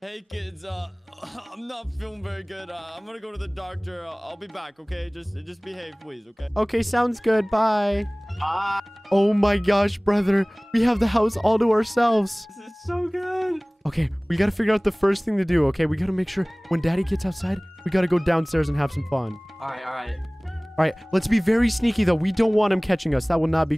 Hey kids, uh, I'm not feeling very good. Uh, I'm gonna go to the doctor. I'll, I'll be back, okay? Just, just behave, please, okay? Okay, sounds good. Bye. Ah, Oh my gosh, brother. We have the house all to ourselves. this is so good. Okay, we gotta figure out the first thing to do, okay? We gotta make sure when daddy gets outside, we gotta go downstairs and have some fun. All right, all right. All right, let's be very sneaky though. We don't want him catching us. That will not be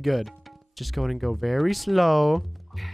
good. Just go ahead and go very slow.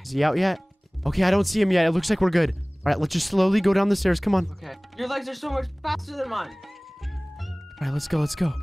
Is he out yet? Okay, I don't see him yet. It looks like we're good. All right, let's just slowly go down the stairs. Come on. Okay. Your legs are so much faster than mine. All right, let's go. Let's go.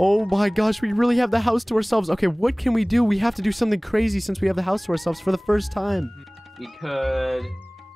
Oh my gosh, we really have the house to ourselves. Okay, what can we do? We have to do something crazy since we have the house to ourselves for the first time. We could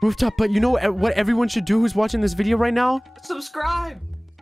Rooftop, but you know what everyone should do who's watching this video right now? subscribe.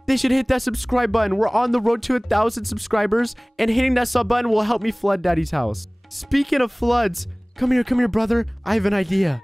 They should hit that subscribe button. We're on the road to a thousand subscribers, and hitting that sub button will help me flood Daddy's house. Speaking of floods, come here, come here, brother. I have an idea.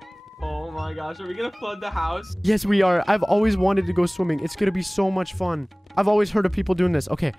Oh my gosh, are we gonna flood the house? Yes, we are. I've always wanted to go swimming. It's gonna be so much fun. I've always heard of people doing this. Okay,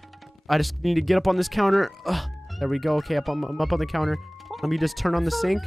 I just need to get up on this counter. Ugh, there we go. Okay, up on, I'm up on the counter. Let me just turn on the sink.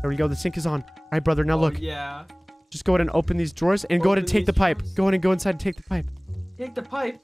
There we go. The sink is on. All right, brother. Now Oh, look. yeah. Just go ahead and open these drawers and go ahead and take the pipe. drawers. Go ahead and go inside and take the pipe. Take the pipe.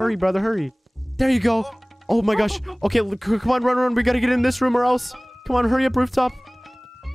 Hurry, brother, hurry. There you go. Oh, oh my gosh. Okay, look, come on, run, run. We gotta get in this room or else. Come on, hurry up, rooftop.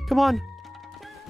Come on.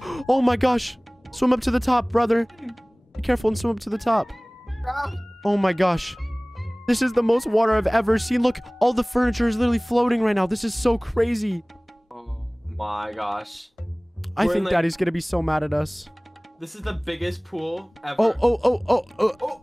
Oh my gosh. Swim up to the top, brother. Be careful and swim up to the top. Ah, Oh my gosh. This is the most water I've ever seen. Look, all the furniture is literally floating right now. This is so crazy. Oh my gosh. I We're think like- Daddy's gonna be so mad at us. This is the biggest pool ever. Oh, oh, oh, oh, oh. oh.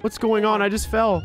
What's going on? I just fell.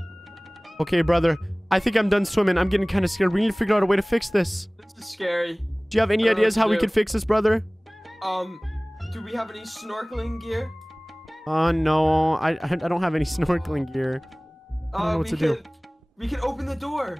Okay, brother. I think I'm done swimming. I'm getting kind of scared. We need to figure out a way to fix this. This is scary. Do you have any I don't know ideas how to we could fix this, brother? Um, do we have any snorkeling gear? Uh, no. I, I don't have any snorkeling gear. I don't uh, know what to do. We can open the door.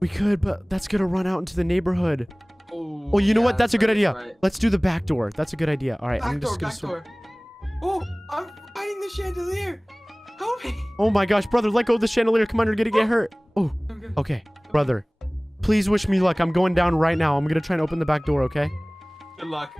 We could, but that's gonna run out into the neighborhood. Oh, Oh, you know yeah, what? That's a good right, idea. right. Let's do the back door. That's a good idea. All right, I'm Back door, just gonna back door. Oh, I'm fighting the chandelier. Help me. Oh my gosh, brother, let go of the chandelier. Come on, you're gonna get hurt. Oh, okay, brother. Please wish me luck. I'm going down right now. I'm gonna try and open the back door, okay? Good luck.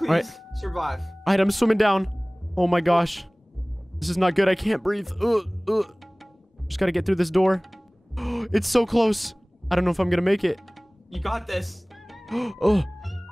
Please right. survive. All right, I'm swimming down. Oh my gosh. This is not good. I can't breathe. Ugh, ugh. Just gotta get through this door. It's so close. I don't know if I'm gonna make it. You got this. oh,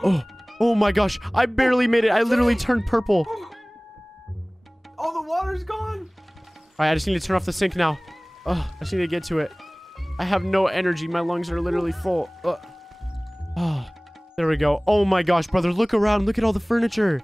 oh, oh my gosh. I barely made it. I literally turned purple. All the water's gone. All right, I just need to turn off the sink now. Ugh, I just need to get to it. I have no energy. My lungs are literally full. Ugh. Oh, there we go. Oh my gosh, brother. Look around. Look at all the furniture.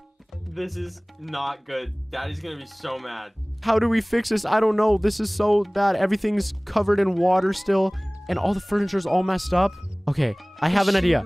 This is not good. Daddy's gonna be so mad. How do we fix this? I don't know. This is so bad. Everything's covered in water still, and all the furniture's all messed up. Okay, I have an idea.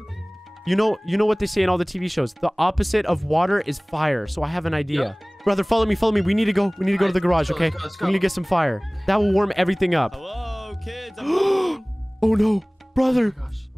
You know, you know what they say in all the TV shows. The opposite of water is fire. So I have an idea. Brother, follow me, follow me. We need to go. We need to go to the garage, let's go, okay? let's go, let's We need to get some fire. That will warm everything up. Hello, kids. Oh no, brother. Oh gosh.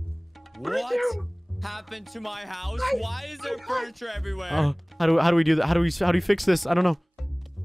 what happened to my house? Why is there furniture everywhere? Oh, how do how do we do that? How do we how do we fix this? I don't know.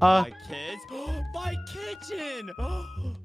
Uh, my kids? my kitchen!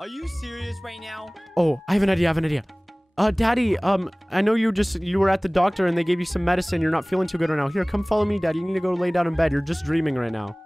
Are you serious right now? oh, I have an idea. I have an idea. Uh, Daddy, um, I know you just you were at the doctor and they gave you some medicine. You're not feeling too good right now. Here, come follow me, Daddy. You need to go lay down in bed. You're just dreaming right now.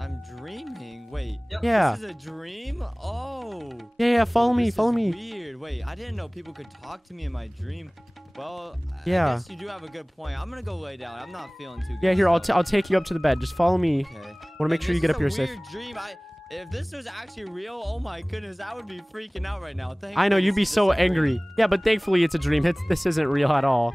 I'm dreaming. Wait. Yep. Yeah. This is a dream? Oh. Yeah, yeah. Follow me. This Follow is me. Weird. Wait, I didn't know people could talk to me in my dream. Well, Yeah. I guess you do have a good point. I'm gonna go lay down. I'm not feeling too good. Yeah, here. I'll t so- I'll take you up to the bed. Just follow me. Okay. Want to make Like, sure you get up here is a safe. weird dream. I, if this was actually real, oh my goodness, I would be freaking out right now. Thank I know you'd be so is real. angry. Yeah, but thankfully it's a dream. It's this isn't real at all.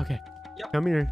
Okay. Yep. Come here.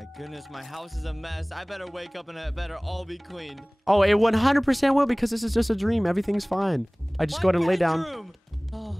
Oh my goodness, my house is a mess. I better wake up and it better all be cleaned. Oh, it 100% will because this is just a dream. Everything's fine. I just go ahead and lay down. dream? Oh.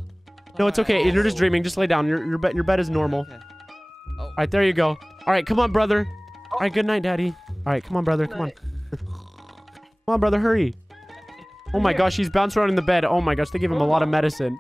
No, it's Alright. okay. You're just oh. dreaming. Just lay down. Your your bed your bed is normal. Okay. Oh, All right, there you go. All right, come on, brother. All right, good night, Daddy. All right, come on, brother. Come on. Come on, brother. Hurry. Oh my gosh, he's bouncing around in the bed. Oh my gosh, they gave him a lot of medicine.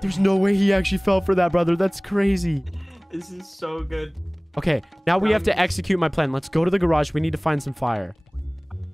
There's no way he actually fell for that, brother. That's crazy. This is so good. Okay, now we have to execute my plan. Let's go to the garage. We need to find some fire.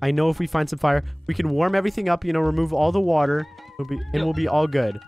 I know if we find some fire, we can warm everything up, you know, remove all the water, we'll be, and we'll be all good.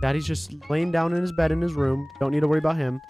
Daddy's just laying down in his bed in his room. Don't need to worry about him.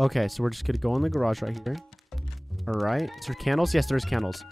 Okay, so we're just going to go in the garage right here. All right. Is there candles? Yes, there's candles.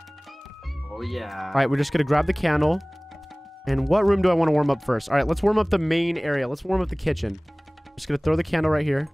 Oh yeah. All right, we're just gonna grab the candle. And what room do I want to warm up first? All right, let's warm up the main area. Let's warm up the kitchen. Just gonna throw the candle right here.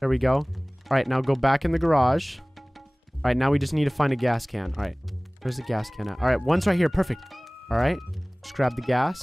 There we go. All right, now go back in the garage. All right, now we just need to find a gas can. All right, where's the gas can at? All right, one's right here. Perfect. All right, just grab the gas.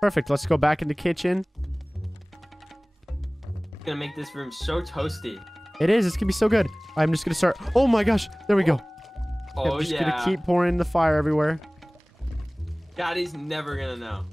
Perfect. Let's go back in the kitchen. It's gonna make this room so toasty. It is. It's gonna be so good. I'm just gonna start. Oh my gosh. There we go. Oh just yeah. gonna keep pouring the fire everywhere. Daddy's never gonna know.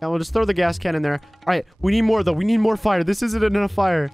And we'll just throw the gas can in there. All right, we need more though. We need more fire. This isn't enough fire.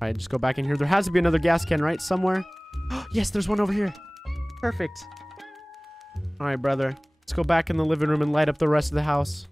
All right, just go back in here. There has to be another gas can, right? Somewhere. yes, there's one over here. Perfect. All right, brother. Let's go back in the living room and light up the rest of the house.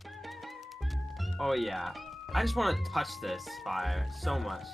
Oh yeah. I just want to touch this fire so much.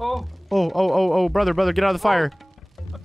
Oh. Oh, oh, oh, oh, brother, brother, get out of the fire.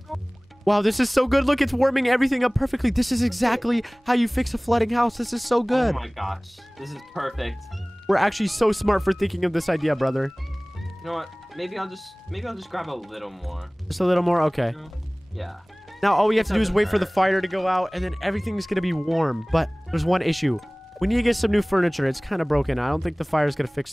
oh. Wow, this is so good. Look, it's warming everything up perfectly. This is exactly how you fix a flooding house. This is so good. Oh my gosh. This is perfect. We're actually so smart for thinking of this idea, brother. You know what? Maybe I'll just maybe I'll just grab a little more. Just a little more. Okay. You know? Yeah. Now all we have It to do is wait for the fire to go out, and then everything's gonna be warm. But there's one issue. We need to get some new furniture. It's kind of broken. I don't think the fire's gonna fix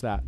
that.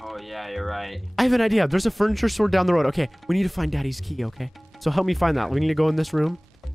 Oh yeah, you're right. I have an idea. There's a furniture store down the road. Okay, we need to find Daddy's key. Okay, so help me find that. We need to go in this room. All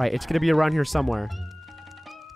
right, it's gonna be around here somewhere.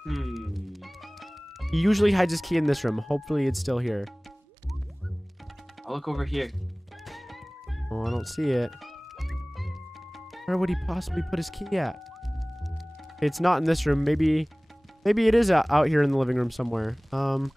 Hmm. He usually hides his key in this room. Hopefully, it's still here. I'll look over here. Oh, I don't see it. Where would he possibly put his key at? It's not in this room. Maybe, maybe it is out here in the living room somewhere. Um,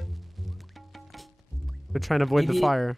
we're trying to avoid the Maybe- fire.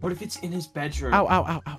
What if it's in his bedroom? Ow, ow, ow, ow.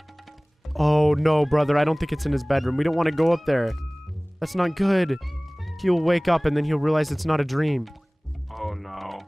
Oh no, brother! I don't think it's in his bedroom. We don't want to go up there. That's not good. He'll wake up and then he'll realize it's not a dream. No.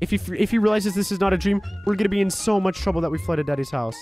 If he if he realizes this is not a dream, we're gonna be in so much trouble that we flooded Daddy's house.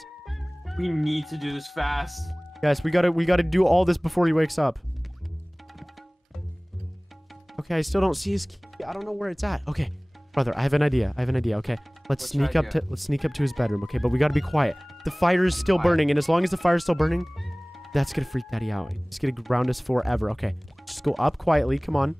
We need to do this fast. Guys, we gotta we gotta do all this before he wakes up. Okay, I still don't see his key. I don't know where it's at. Okay, brother, I have an idea. I have an idea. Okay, let's What's sneak up to let's sneak up to his bedroom. Okay, but we gotta be quiet. The fire is still burning, and as long as the fire is still burning, that's gonna freak Daddy out. He's gonna ground us forever. Okay, just go up quietly. Come on.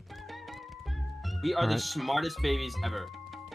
We are the Alright. smartest babies ever.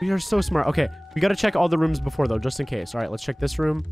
We are so smart. Okay, we gotta check all the rooms before though, just in case. All right, let's check this room.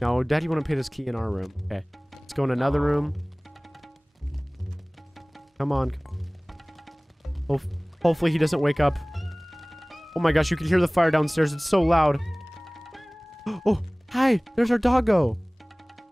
No, Daddy want to put his key in our room. Okay, let's go in another room. Come on. Hof- hopefully he doesn't wake up. Oh my gosh, you can hear the fire downstairs. It's so loud. Oh, hi. There's our doggo.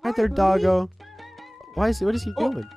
Hi Hi, there, buddy. doggo. Why is he, what is he Oh. doing?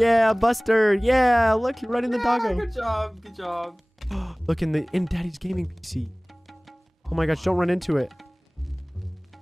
I'm riding him. yeah, Buster. Yeah, look, you're running the Yeah, doggo. Good job. Good job. Look in the in Daddy's gaming PC. Oh my gosh, don't run into it.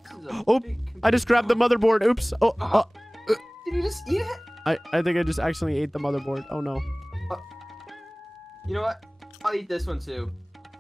This is a Oh, I just grabbed the motherboard. Oops. Oh, Uh-huh. oh, Did you just eat it? I, I think I just accidentally ate the motherboard. Oh no. Uh, you know what? I'll eat this one too.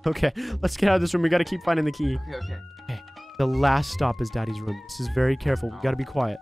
Okay, let's get out of this room. We gotta keep finding the key. Okay. Okay. The last stop is Daddy's room. This is very careful. We gotta be quiet.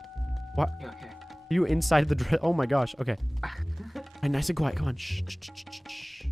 Okay. okay. Are you inside the dress? Oh my gosh. Okay. Alright, nice and quiet. Come on. Shh, shh, shh.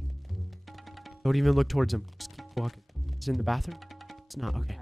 Don't even look towards him. Just keep walking. Is it in the bathroom? It's not. Okay.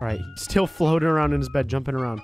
Alright, he's still floating around in his bed, jumping around.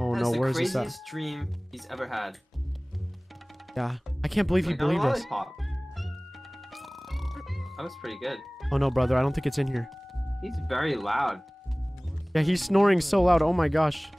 Oh That's no, the where's this craziest at? dream he's ever had. Yeah. I can't believe he believed us. That was pretty good. Oh no, brother. I don't think it's in here. He's very loud. Yeah, he's snoring so loud. Oh my gosh.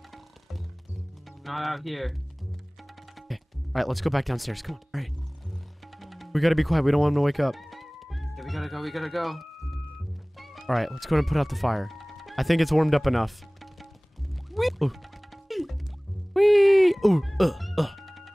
Not out here. Okay. All right, let's go back downstairs. Come on. All right. We gotta be quiet. We don't want him to wake up. Yeah, we gotta go. We gotta go. All right, let's go and put out the fire. I think it's warmed up enough. Whee! Ooh. Whee! Ooh. Uh, uh.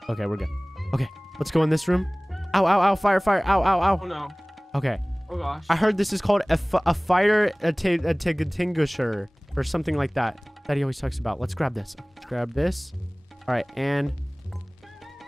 Okay, we're good. Okay, let's go in this room. Ow, ow, ow! Fire, fire! Ow, ow, ow. Oh ow! no. Okay, Oh gosh. I heard this is called a, fi- a fire atti- extinguisher or something like that that he always talks about. Let's grab this. Grab this. All right, and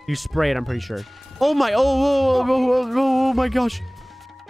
you spray it. I'm pretty sure. Oh my! Oh, oh, oh, oh, oh, oh, oh, oh my gosh!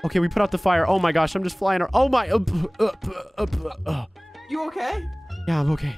Okay, we put out the fire. Oh my gosh! I'm just flying. ar- Oh my! Uh, up, up, uh, up, uh, uh. You okay? Yeah, I'm okay.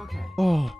Okay. Oh,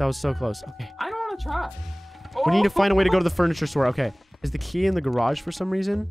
that was so close. Okay, I don't want to try. we need to Oh! find a way to go oh, to the oh. furniture store. Okay, is the key in the garage for some reason?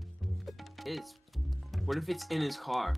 Is. What if it's in his car?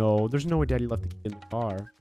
No, there's no way Daddy left the key in the car.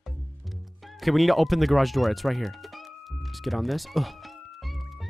Okay, we need to open the garage door. It's right here. Just get on this. Ugh.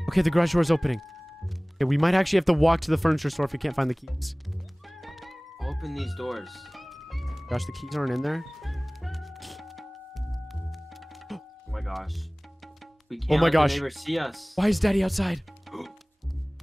Okay, the garage door is opening. Okay, we might actually have to walk to the furniture store if we can't find the keys. Open these doors. Gosh, the keys aren't in there. Oh my gosh. We oh can't Oh my gosh. the see us. Why is Daddy outside?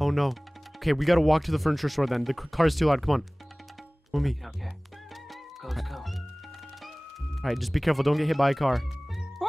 Oh no. Okay, we gotta walk to the furniture store then. The car's too loud. Come on. With me. Okay, okay. Go, let's go. Alright, just be careful. Don't get hit by a car.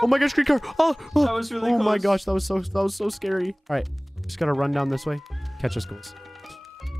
Oh my gosh, green car! Oh, oh. That oh, was really oh close. my gosh, that was so that was so scary. Alright, just gotta run down this way. Catch us, ghouls.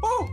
Oh!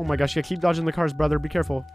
Oh my gosh, yeah, keep dodging the cars, brother. Be careful.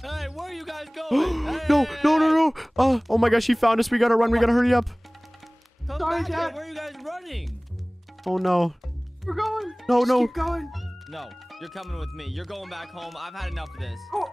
Hey, where are you guys going? Hey, no, no, no, no. Oh, oh my gosh, he found us. We gotta run. We gotta hurry up. Come Sorry, back here. Dad. Where are you guys running? Oh no. We're going. No, Just no. Keep going. No, you're coming with me. You're going back home. I've had enough of this. Oh!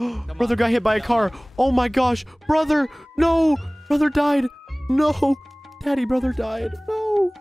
brother on, got hit by a car. Oh my gosh, brother. No, brother died. No, daddy, brother died. No.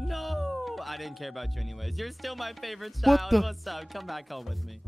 No, I didn't care about you anyways. You're still my favorite What child. the- What's up? Come back home with me.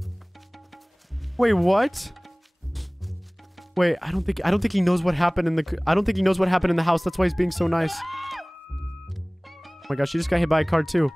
Wait, what? Wait, I don't think I don't think he knows what happened in the I don't think he knows what happened in the house. That's why he's being so nice. Oh my gosh, he just got hit by a car too.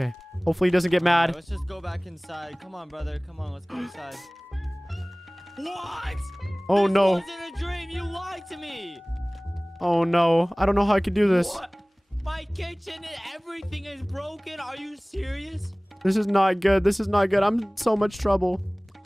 Okay. Hopefully he doesn't get mad. Let's just go back inside. Come on, brother. Come on, let's go inside. What? Oh This no. wasn't a dream. You lied to me. Oh no. I don't know how I could do this. What? My kitchen and everything is broken. Are you serious? This is not good. This is not good. I'm in so much trouble.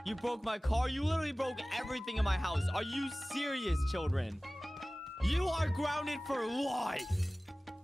You broke my car. You literally broke everything in my house. Are you serious, children? You are grounded for life.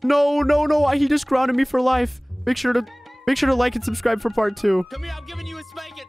No, no, no. He just grounded me for life. Make sure to make sure to like and subscribe for part 2. Come here. I'm giving you a spanking.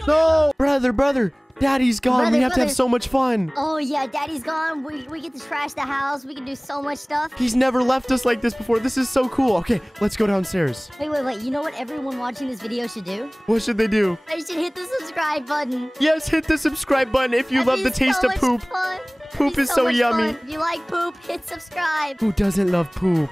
Come No, brother, brother. Daddy's gone. we Brother, have to have so much fun. Oh yeah, daddy's gone. We, we get to trash the house. We can do so much stuff. He's never left us like this before. This is so cool. Okay, let's go downstairs. Wait, wait, wait. You know what everyone watching this video should do? What should they do? They should hit the subscribe button. Yes, hit the subscribe button if you That'd love the taste so of poop. fun. Poop is so much yummy. fun. If you like poop, hit subscribe. Who doesn't love poop?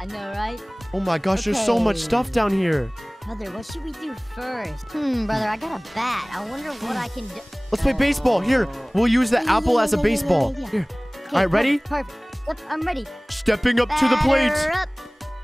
I know, right? Oh my gosh, there's so much stuff down here. Brother, what should we do first? Hmm, brother, I got a bat. I wonder what I can do. Let's play baseball. Here, we'll use the Yeah, apple yeah, as a yeah, yeah, yeah, baseball. yeah. Here. Okay, All right, ready? Perfect. perfect. Yep, I'm ready. Stepping up to the plate. Up.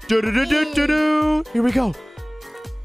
Do-do-do-do-do-do. Here we go.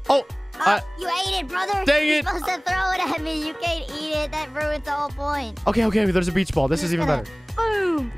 Oh, Oh, Uh, you ate it, brother. dang You're it. supposed to throw it at me. You can't eat it. That ruins the whole point. okay, okay. There's a beach ball. This is even better. Boom!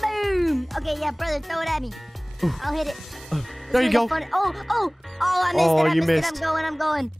Boom! Okay, yeah, brother, throw it at me. I'll hit it. There you go. Fun... Oh, oh, oh! I missed Oh, it. I you missed, it. missed. I'm going. I'm going.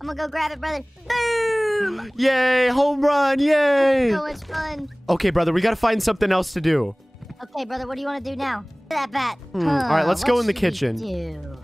I'm gonna go grab it, brother. Boom! Yay! Home run! Yay! So much fun. Okay, brother, we gotta find something else to do. Okay, brother, what do you want to do now? That bat. Hmm, all right, let's go in the kitchen. do?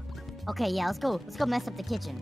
Okay, yeah, let's go. Let's go mess up the kitchen.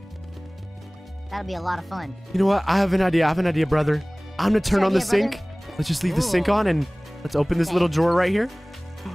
That'll be a lot of fun. You know what? I have an idea. I have an idea, brother. I'm gonna turn on the idea, brother? sink. Let's just leave the sink on and let's open this Okay. little drawer right here.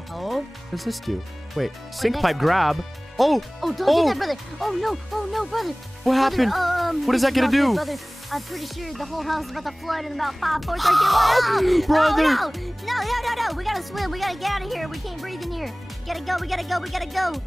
Oh, What does this do? Wait, sink pipe grab. Oh, oh, don't Oh. do that, brother. Oh no, oh no, brother. what Brother, happened? Um, What is that gonna do? Brother, I'm pretty sure the whole house is about to flood in about five, four, three, two, one. No, Brother. No, no, no, no, no. We gotta swim. We gotta get out of here. We can't breathe in here. We gotta go. We gotta go. We gotta go.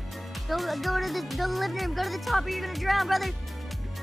Go, go to the, go to the living room. Go to the top, or you're gonna drown, brother.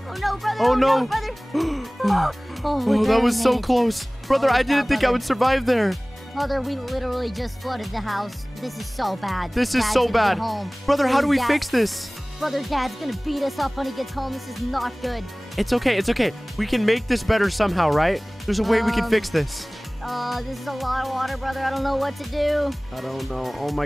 Oh no, brother. Oh, Oh, no. brother. Oh, oh, oh, that was so close. Brother, Oh, I didn't think I would survive there. Brother, we literally just flooded the house. This is so bad. This is so bad. Home. Brother, how do we Dad- fix this? Brother, Dad's gonna beat us up when he gets home. This is not good. It's okay, it's okay. We can make this better somehow, right? There's a way we can Um, fix this. Uh, this is a lot of water, brother. I don't know what to do. I don't know. Oh my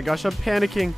gosh, I'm panicking.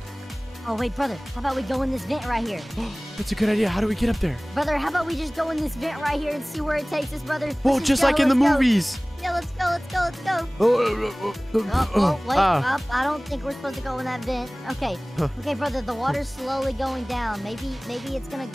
Oh, wait, brother. How about we go in this vent right here? That's a good idea. How do we get up there? Brother, how about we just go in this vent right here and see where it takes us, brother? Whoa, just go, like in the go. movies. Yeah, let's go, let's go, let's go. Oh, uh, uh, uh, Oh, oh, wait, Ah. up. I don't think we're supposed to go in that vent. Okay. Okay, brother, the water's slowly going down. Maybe, maybe it's gonna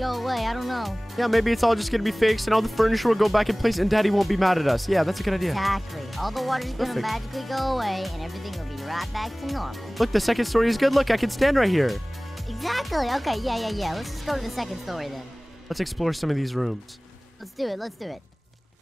go away. I don't know. Yeah, maybe it's all just gonna be fixed and all the furniture will go back in place and daddy won't be mad at us. Yeah, that's a good idea. Exactly. All the water's gonna magically go away and everything will be right back to normal. Look, the second story is good. Look, I can stand right here. Exactly. Okay, yeah, yeah, yeah. Let's just go to the second story then. Let's explore some of these rooms. Let's do it. Let's do it.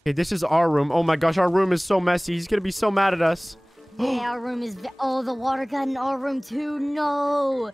Okay, this is our room. Oh my gosh, our room is so messy. He's gonna be so mad at us. Yeah, our room is. Oh, the water got in our room too. No.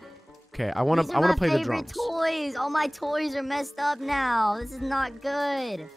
Okay, I wanna These I wanna play the drums. toys. All my toys are messed up now. This is not good.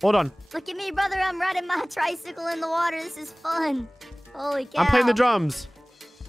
Hold on. Look at me, brother. I'm riding my tricycle in the water. This is fun. Holy cow. I'm playing the drums.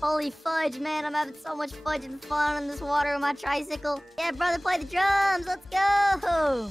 Holy fudge, man. I'm having so much fudge and fun in this water on my tricycle. Yeah, brother, play the drums. Let's go.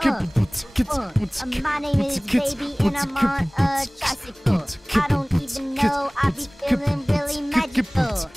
Uh, uh, my name is Baby, and I'm on a tricycle. I don't even know. I be feeling really magical.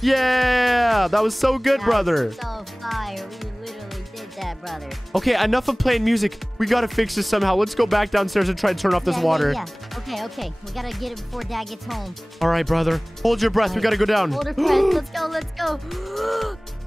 Yeah, that was so good, brother. So fire. We literally did that, brother. Okay, enough of playing music. We gotta fix this somehow. Let's go back downstairs and try to turn off this Yeah, yeah, water. Yeah, Okay, okay. We gotta get it before Dad gets home. All right, brother. Hold your breath. We gotta go down. Hold her breath. Let's go. Let's go.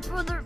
Do it, brother.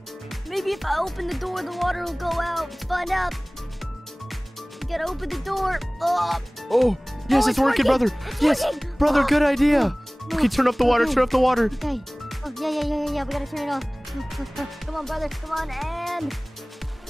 Maybe if I open the door, the water will go out. Let's find out. You gotta open the door. Oh, Oh, yes, Oh, it's, it's working, working. brother. It's yes, working. brother, Oh. good idea. oh, Okay, turn up the water. okay. Turn up the water. Okay. Oh, yeah, yeah, yeah, yeah, yeah. We gotta turn it off. Come on, brother. Come on, and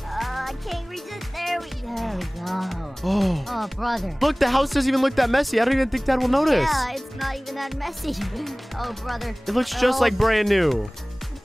uh, I can't reach it. There we. There we go. Oh, Oh, brother. look, the house doesn't even look that messy. I don't even think Dad will notice. Yeah, it's not even that messy. Oh, brother. It looks just Oh. like brand new.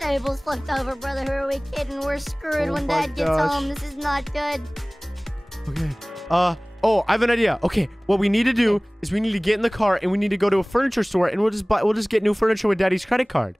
Table's flipped over, brother. Who are we kidding? We're screwed Oh when Dad gets gosh. home. This is not good. Okay. Uh, oh, I have an idea. Okay, what we need to do is we need to get in the car and we need to go to a furniture store and we'll just buy, we'll just get new furniture with Daddy's credit card.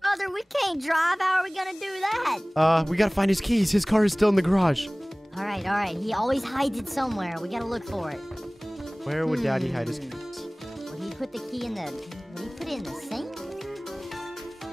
Brother, we can't drive. How are we gonna do that? Uh, we gotta find his keys. His car is still in the garage. All right, all right. He always hides it somewhere. We gotta look for it. Where would Daddy hide his Hmm. keys? Would he put the key in the? Would he put it in the sink?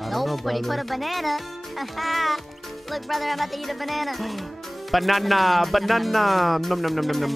I don't nope. know, Would he put a banana? Look, brother, I'm about to eat a banana. Banana, banana. Nom nom nom nom Nom, nom.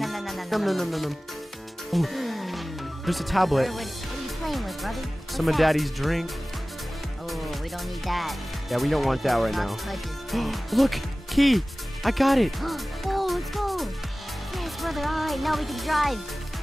nom, nom, nom, nom. There's a tablet. What, what are you playing with, brother? What's Some of that? Daddy's drink. Oh, we don't need that. Yeah, we don't want that right now. Look, key. I got it. oh, let's go. Yes, brother. All right, now we can drive.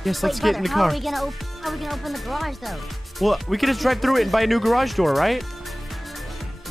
Yes, Wait, let's brother, get in the how car. are we gonna open? How are we gonna open the garage though? Well, we can just drive through it and buy a new garage door, right?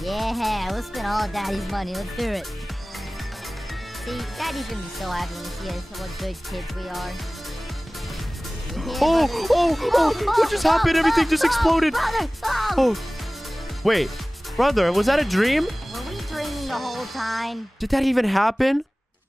Yeah, we'll spend all of Daddy's money. Let's do it. See, Daddy's gonna be so happy when he sees us, what good kids we are. Yeah, Oh, brother. oh, oh, what just happened? oh, Everything oh, just oh, exploded. Brother, oh. Oh, wait, brother, was that a dream? Were we dreaming the whole time? Did that even happen?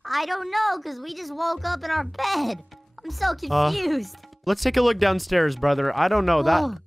I don't know, cause we just woke up in our bed. I'm so Uh, confused. Let's take a look downstairs, brother. I don't know. That Oh,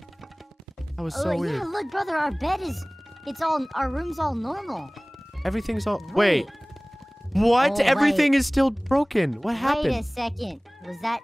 that was so oh, so yeah, weird. look, brother, our bed is, it's all, our room's all normal. Everything's all. Wait. Wait. What? Oh. Everything is still broken. What happened? Wait a second. Was that?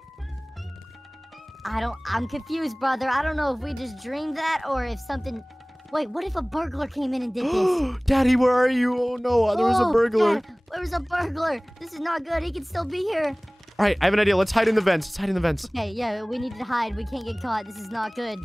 I don't. I'm confused, brother. I don't know if we just dreamed that or if something. Wait, what if a burglar came in and did this? Daddy, where are you? Oh no, uh, there was a Oh, burglar. Dad, there was a burglar. This is not good. He could still be here. All right, I have an idea. Let's hide in the vents. Let's hide in the vents. Okay, yeah, we need to hide. We can't get caught. This is not good.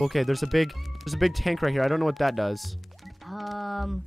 Okay, there's a big, there's a big tank right here. I don't know what that does. Um,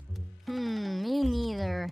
hmm, me neither.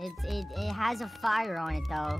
It's it it has a fire on it though.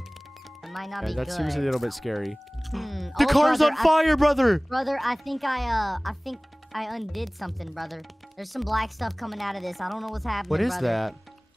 It might not Yeah, be that good. seems a little bit scary. Hmm. The oh, car's brother, on I- fire, brother. Brother, I think I uh I think I undid something, brother. There's some black stuff coming out of this. I don't know what's happening. What is brother. that?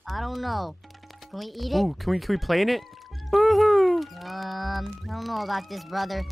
I don't know. Can we eat it? Oh, can we can we play in it? Woohoo! Um, I don't know about this, brother.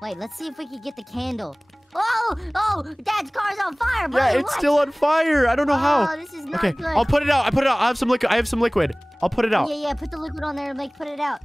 Wait, let's see if we can get the candle. Oh, oh, Dad's car's on fire, Yeah, it's what? still on fire. I don't know Oh, how. this is not Okay, good. I'll put it out. I put it out. I have some liquid. I have some liquid. I'll put it out. Yeah, yeah, put the liquid on there and like put it out.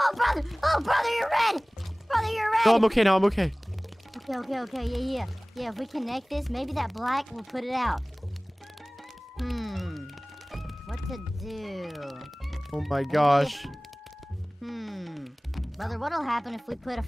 Oh, brother, oh, brother, you're red. Brother, you're red. No, I'm okay now. I'm okay. Okay, okay, okay, yeah, yeah. Yeah, if we connect this, maybe that black will put it out. Hmm. What to do? Oh my gosh. Hmm. Brother, what'll happen if we put a...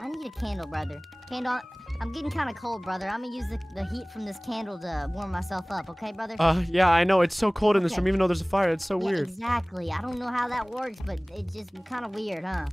I need a candle, brother. Candle... I'm getting kind of cold, brother. I'm gonna use the, the heat from this candle to warm myself up, okay, brother? Uh, yeah, I know. It's so cold in this Okay. room, even though there's a fire. It's so yeah, weird. exactly. I don't know how that works, but it's just kind of weird, huh?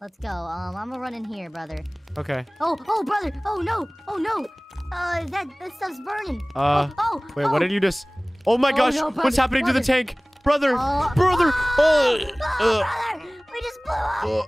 Let's go. Um, I'm gonna run in here, brother. Okay. Oh, oh, brother! Oh no! Oh no! Uh, that that stuff's burning. Uh, oh, oh, Wait, oh. what did you just? Oh my Oh, gosh! no, What's brother, happening to the tank, brother? Oh, brother! Oh, Uh, oh, uh, brother! We just blew up.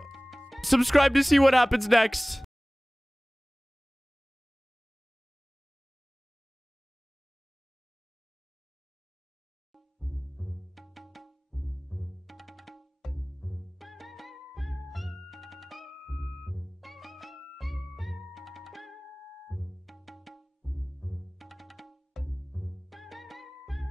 Subscribe to see what happens next.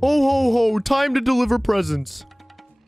Ho ho ho, time to deliver presents.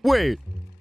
Wait,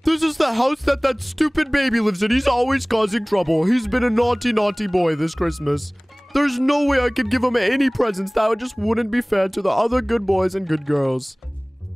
this is the house that that stupid baby lives in. He's always causing trouble. He's been a naughty, naughty boy this Christmas. There's no way I could give him any presents. That just wouldn't be fair to the other good boys and good girls.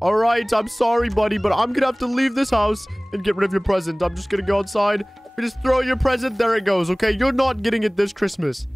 All right, I'm sorry, buddy, but I'm gonna have to leave this house and get rid of your present. I'm just gonna go outside. You just throw your present. There it goes, okay? You're not getting it this Christmas.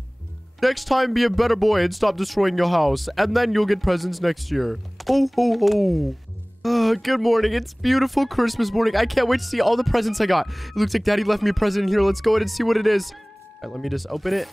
Next time, be a better boy and stop destroying your house. And then you'll get presents next year. Ho, ho, ho. Uh, good morning. It's beautiful Christmas morning. I can't wait to see all the presents I got. It looks like Daddy left me a present in here. Let's go ahead and see what it is. All right, let me just open it.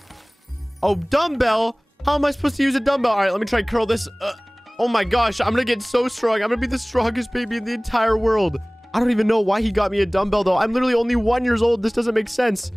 Oh, dumbbell. How am I supposed to use a dumbbell? All right, let me try and curl this. Uh, oh my gosh, I'm gonna get so strong. I'm gonna be the strongest baby in the entire world. I don't even know why he got me a dumbbell though. I'm literally only one years old. This doesn't make sense.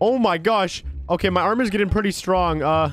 Oh my gosh. Okay, my arm is getting pretty strong. Uh,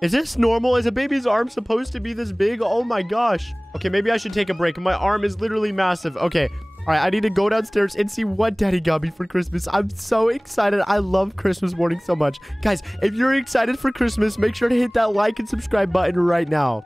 is this normal? Is a baby's arm supposed to be this big? Oh my gosh. Okay, maybe I should take a break. My arm is literally massive. Okay. All right, I need to go downstairs and see what daddy got me for Christmas. I'm so excited. I love Christmas morning so much. Guys, if you're excited for Christmas, make sure to hit that like and subscribe button right now.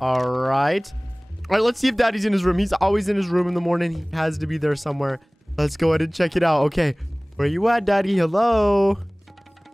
All right. All right, let's see if daddy's in his room. He's always in his room in the morning. He has to be there somewhere. Let's go ahead and check it out. Okay, where you at, daddy? Hello?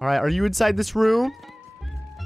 All right, are you inside this room?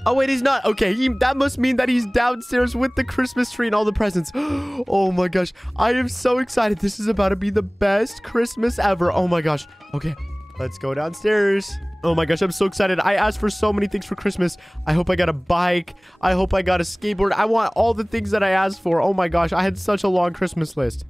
Oh, wait, he's not. Okay, he, that must mean that he's downstairs with the Christmas tree and all the presents. oh my gosh. I am so excited. This is about to be the best Christmas ever. Oh my gosh. Okay, let's go downstairs. Oh my gosh, I'm so excited. I asked for so many things for Christmas. I hope I got a bike. I hope I got a skateboard. I want all the things that I asked for. Oh my gosh, I had such a long Christmas list.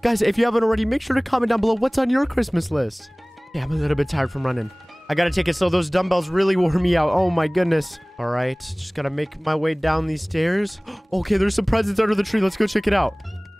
Guys, if you haven't already, make sure to comment down below what's on your Christmas list. Yeah, I'm a little bit tired from running. I gotta take it so those dumbbells really wore me out. Oh my goodness. All right, just gotta make my way down these stairs. Okay, there's some presents under the tree. Let's go check it out.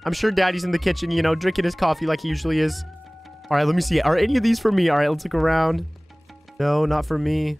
I'm sure daddy's in the kitchen, you know, drinking his coffee like he usually is. All right, let me see. Are any of these for me? All right, let's look around. No, not for me.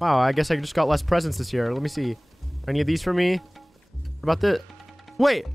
Wow, I guess I just got less presents this year. Let me see. Are any of these for me? What about the... Wait,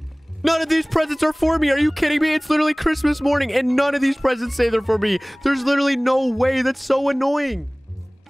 None of these presents are for me. Are you kidding me? It's literally Christmas morning and none of these presents say they're for me. There's literally no way. That's so annoying.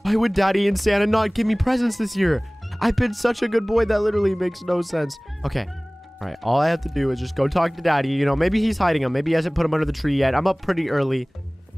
Why would Daddy and Santa not give me presents this year? I've been such a good boy. That literally makes no sense. Okay. All right. All I have to do is just go talk to Daddy. You know, maybe he's hiding them. Maybe he hasn't put them under the tree yet. I'm up pretty early.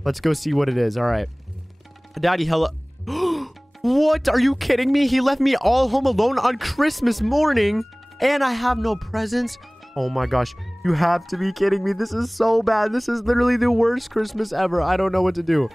Let's go see what it is. All right. Daddy, hello. what? Are you kidding me? He left me all home alone on Christmas morning and I have no presents. Oh my gosh. You have to be kidding me. This is so bad. This is literally the worst Christmas ever. I don't know what to do.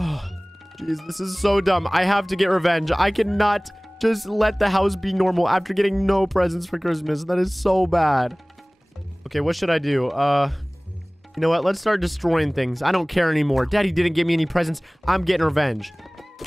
Oh, jeez. This is so dumb. I have to get revenge. I cannot just let the house be normal after getting no presents for Christmas. That is so bad. Okay, what should I do? Uh, you know what? Let's start destroying things. I don't care anymore. Daddy didn't give me any presents. I'm getting revenge.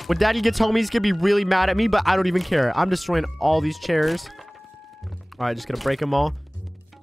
When Daddy gets home, he's going to be really mad at me, but I don't even care. I'm destroying all these chairs. All right, just going to break them all.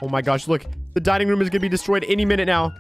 Oh my gosh, look. The dining room is going to be destroyed any minute now.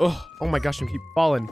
Ugh. Oh my gosh, I'm keep falling.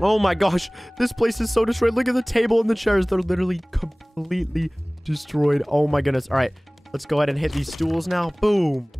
Oh my gosh. This place is so destroyed. Look at the table and the chairs. They're literally completely destroyed. Oh my goodness. All right. Let's go ahead and hit these stools now. Boom.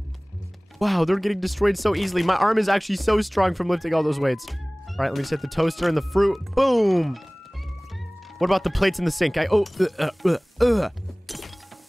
Wow, they're getting destroyed so easily. My arm is actually so strong from lifting all those weights. All right, let me just hit the toaster and the fruit. Boom. What about the plates in the sink? I... Oh, uh, uh. uh. All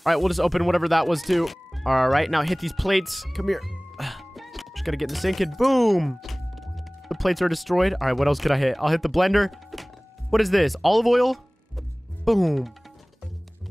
right, we'll just open whatever that was too. All right, now hit these plates. Come here. Just gotta get in the sink and boom. The plates are destroyed. All right, what else could I hit? I'll hit the blender. What is this? Olive oil? Boom.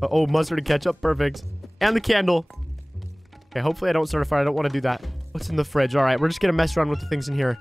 Uh oh, mustard and ketchup. Perfect. And the candle. Okay, hopefully I don't start a fire. I don't want to do that. What's in the fridge? All right, we're just gonna mess around with the things in here.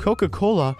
Coca-Cola.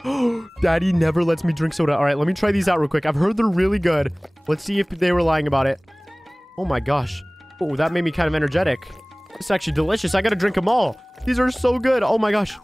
Daddy never lets me drink soda. All right, let me try these out real quick. I've heard they're really good. Let's see if they were lying about it. Oh my gosh. Oh, that made me kind of energetic. It's actually delicious. I gotta drink them all. These are so good. Oh my gosh.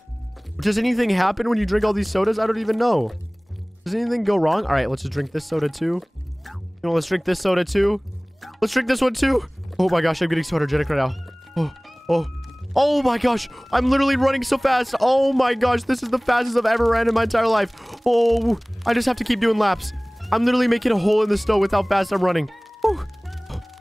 Does anything happen when you drink all these sodas? I don't even know. Does anything go wrong? All right, let's just drink this soda too. You know, let's drink this soda too. Let's drink this one too. Oh my gosh, I'm getting so energetic right now. Oh, oh, oh my gosh. I'm literally running so fast. Oh my gosh, this is the fastest I've ever ran in my entire life. Oh, I just have to keep doing laps. I'm literally making a hole in the snow with how fast I'm running.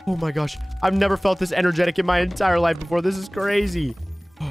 Oh my gosh. I've never felt this energetic in my entire life before. This is crazy.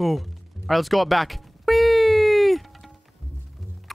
Oh. All right, let's go up back. Whee!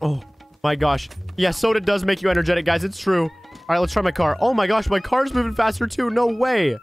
Oh my gosh. Yeah, soda does make you energetic, guys. It's true. All right, let's try my car. Oh my gosh, my car's moving faster too. No way.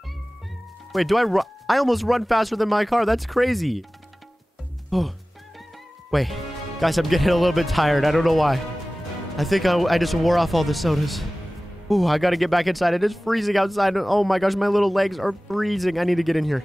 Wait, do I run? I almost run faster than my car. That's crazy. Oh, wait. Guys, I'm getting a little bit tired. I don't know why. I think I, I just wore off all the sodas. Ooh, I gotta get back inside. It is freezing outside. Oh my gosh, my little legs are freezing. I need to get in here.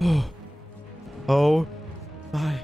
Oh, my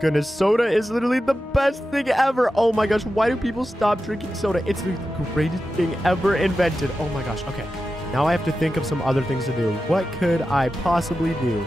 goodness. Soda is literally the best thing ever. Oh my gosh, why do people stop drinking soda? It's the greatest thing ever invented. Oh my gosh, okay. Now I have to think of some other things to do. What could I possibly do?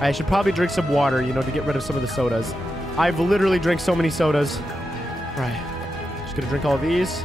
I should probably drink some water, you know, to get rid of some of the sodas. I've literally drank so many sodas. Right. Just gonna drink all these.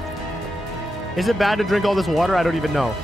Is it bad to drink all this water? I don't even know.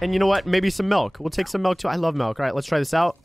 And you know what? Maybe some milk. We'll take some milk too. I love milk. All right, let's try this out.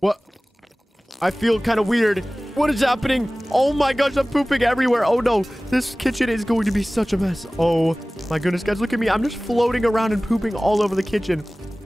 What? I feel kind of weird. What is happening? Oh my gosh, I'm pooping everywhere. Oh no, this kitchen is going to be such a mess. Oh my goodness, guys, look at me. I'm just floating around and pooping all over the kitchen.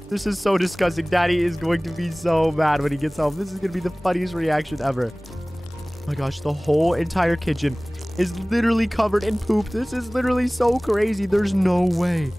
This is so disgusting. Daddy is going to be so mad when he gets home. This is going to be the funniest reaction ever. Oh my gosh, the whole entire kitchen is literally covered in poop. This is literally so crazy. There's no way.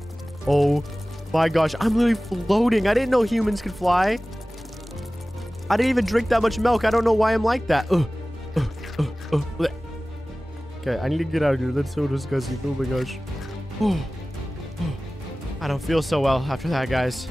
Oh my gosh, I'm literally floating. I didn't know humans could fly. I didn't even drink that much milk. I don't know why I'm like that. Ugh. Ugh, ugh. Okay, I need to get out of here. That's so disgusting. Oh my gosh. Oh. Oh. I don't feel so well after that, guys.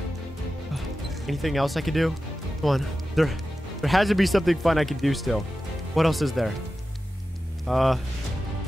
Anything else I could do? Come on. There, there has to be something fun I could do still. What else is there? Uh,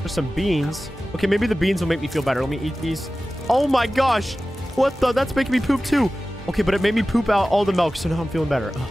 there's some beans. Okay, maybe the beans will make me feel better. Let me eat these. Oh my gosh. What the? That's making me poop too. Okay, but it made me poop out all the milk, so now I'm feeling better. Ugh.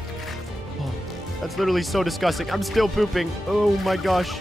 Oh, that's literally so disgusting. I'm still pooping. Oh my gosh.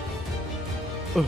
Ugh.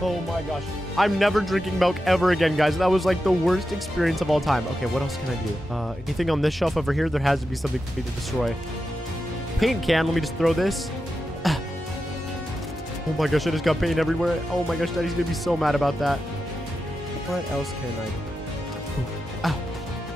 Oh my gosh. I'm never drinking milk ever again, guys. That was like the worst experience of all time. Okay, what else can I do? Uh, anything on this shelf over here? There has to be something for me to destroy. Paint can. Let me just throw this. Oh my gosh, I just got paint everywhere. Oh my gosh, Daddy's gonna be so mad about that. What else can I do? Ow.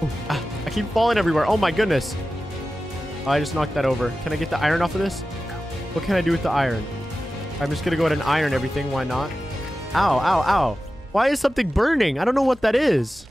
Ooh, ah. I keep falling everywhere. Oh my goodness. I just knocked that over. Can I get the iron off of this? What can I do with the iron? I'm just gonna go ahead and iron everything. Why not? Ow, ow, ow. Why is something burning? I don't know what that is.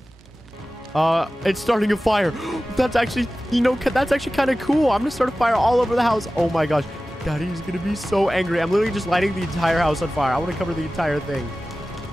Uh, it's starting a fire. that's actually, you know, that's actually kind of cool. I'm gonna start a fire all over the house. Oh my gosh. Daddy's gonna be so angry. I'm literally just lighting the entire house on fire. I want to cover the entire thing.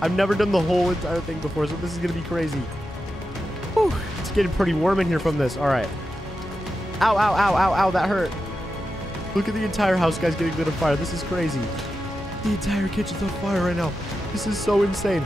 I've never done the whole entire thing before, so this is gonna be crazy. Whew, it's getting pretty warm in here from this. All right. Ow, ow, ow, ow, ow, that hurt. Look at the entire house, guys, getting lit on fire. This is crazy. The entire kitchen's on fire right now. This is so insane.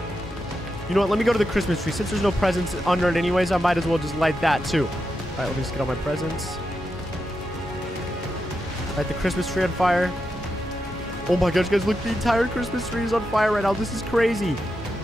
You know what? Let me go to the Christmas tree. Since there's no presents under it anyways, I might as well just light that too. All right, let me just get all my presents. Light the Christmas tree on fire. Oh my gosh, guys, look, the entire Christmas tree is on fire right now. This is crazy.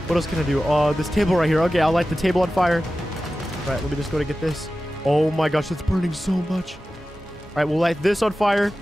What else can I do? Uh, this table right here. Okay, I'll light the table on fire. All right, let me just go to get this. Oh my gosh, it's burning so much. All right, we'll light this on fire.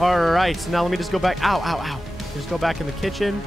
All right, so now let me just go back. Ow, ow, ow. Just go back in the kitchen.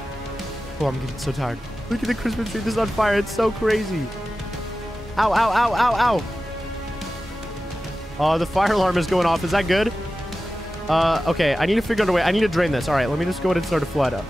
Oh, I'm getting so tired. Look at the Christmas tree. This is on fire. It's so crazy. Ow, ow, ow, ow, ow. Uh, the fire alarm is going off. Is that good? Uh, okay. I need to figure out a way. I need to drain this. All right, let me just go ahead and start a flood up.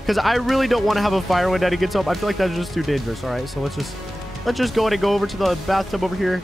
Because I really don't want to have a fire when Daddy gets up. I feel like that's just too dangerous. All right, so let's just let's just go ahead and go over to the bathtub over here.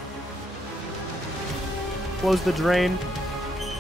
Close the drain.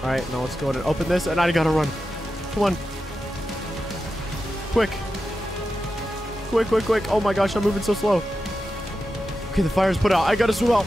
All right, now let's go ahead and open this. And I gotta run. Come on. Quick. Quick, quick, quick. Oh my gosh, I'm moving so slow. Okay, the fire's put out. I gotta swim out.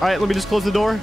All right, let me just close the door.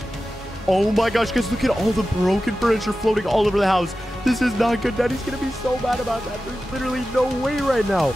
Oh my gosh, guys, look at all the broken furniture floating all over the house. This is not good. Daddy's gonna be so mad about that. There's literally no way right now.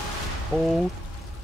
Oh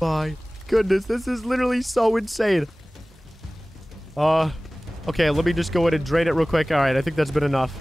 my goodness, this is literally so insane. Uh, okay, let me just go ahead and drain it real quick. All right, I think that's been enough.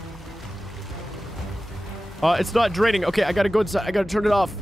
Uh, it's not draining. Okay, I gotta go inside. I gotta turn it off.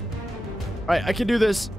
All right, I can do this.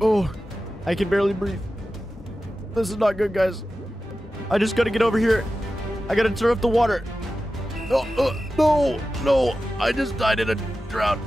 Oh, I can barely breathe. This is not good, guys. I just gotta get over here. I gotta turn off the water. No, uh, no, no. I just died in a drought.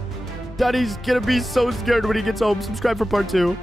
Daddy's gonna be so scared when he gets home. Subscribe for part two.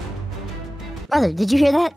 Brother, did you hear that?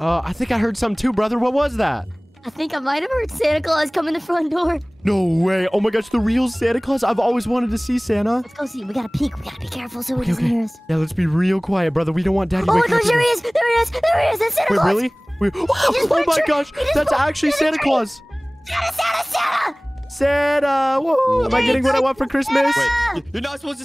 Uh, I think I heard some too, brother. What was that? I think I might have heard Santa Claus come in the front door. No way. Oh my gosh, the real Santa Claus. I've always wanted to see Santa. Let's go see. We gotta peek. We gotta be careful so he Okay, doesn't okay. hear us. Yeah, let's be real quiet, brother. We don't want Daddy Oh my waking up gosh, there in he is! There he is! There he is! That's Santa the- Wait, Claus! really? Wait. just Oh, my gosh, that's actually Santa. Claus. Santa, Santa, Santa! Santa. Whoa. Am I getting what I want for Christmas? Wait, you're not supposed to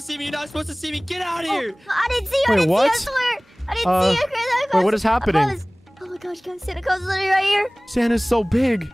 see me. You're not supposed to see me. Get out of here. Oh, I didn't see you. I didn't what? see you. I swear. I didn't Uh, see you. Santa Claus. wait, what is happening? Oh my gosh, guys, Santa Claus is literally right here. Santa's so big.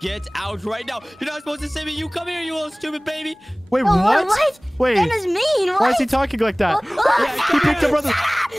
Get out right now. You're not supposed to see me. You come here, you little stupid baby. Wait, Oh, what? what? Wait. Santa's mean. What? Why is he talking like that? Oh, He picked up brother.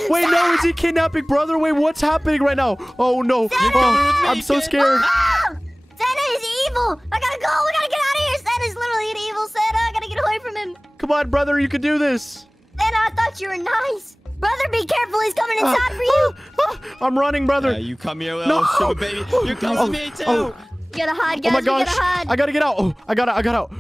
Wait, no, is he kidnapping brother? Wait, what's happening right now? Oh no. Oh, I'm so scared. Ah! Santa is evil. I gotta go. We gotta get out of here. Santa's literally an evil Santa. I gotta get away from him. Come on, brother, you can do this. Santa, I thought you were nice. Brother, be careful. He's coming Ah, inside for you. ah, I'm running, brother. Yeah, you come here, little No. stupid baby. You're coming Oh, to me too. Oh. Gotta hide, Oh guys. my We gosh. gotta hide. I gotta get out. Oh, I gotta, I got out.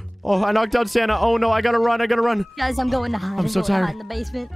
Oh, I knocked out Santa. Oh no, I gotta run. I gotta run. Guys, I'm going to hide. I'm so going to tired. in the basement.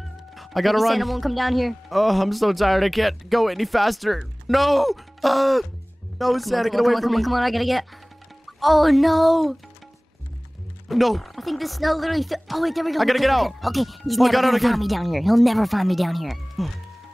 I gotta Maybe Santa won't come down here. Oh, I'm so tired. I can't go any faster. No. Uh, no, Come Santa, on, get on, away come on, from come on, me. come on. I gotta get. Oh no! No. I think the snow literally. Oh wait, there we go. I gotta get out. Okay, he's Oh, never gonna find me down here. He'll never find me down here.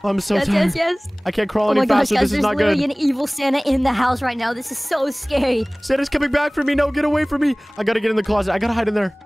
Oh, I'm so yes, tired. yes, yes. I can't crawl Oh any my gosh, faster. guys! This is There's not literally good. an evil Santa in the house right now. This is so scary. Santa's coming back for me. No, get away from me. I gotta get in the closet. I gotta hide in there.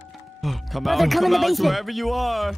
Come Brother, out, come in the out basement. wherever you are.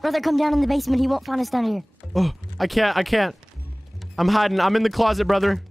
Brother, come down in the basement. He won't find us down here. Oh, I can't. I can't. I'm hiding. I'm in the closet, brother.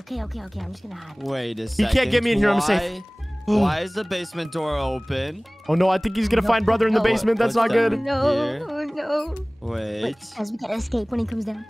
Okay, okay, okay. I'm just gonna hide. Wait a second. He can't get me in here, I'm Why- safe. Why is the basement door open? Oh no, I think he's gonna No, find brother in the no. basement. That's not good. that? No, Here. oh no. Wait. Wait, guys, we gotta escape when he comes down.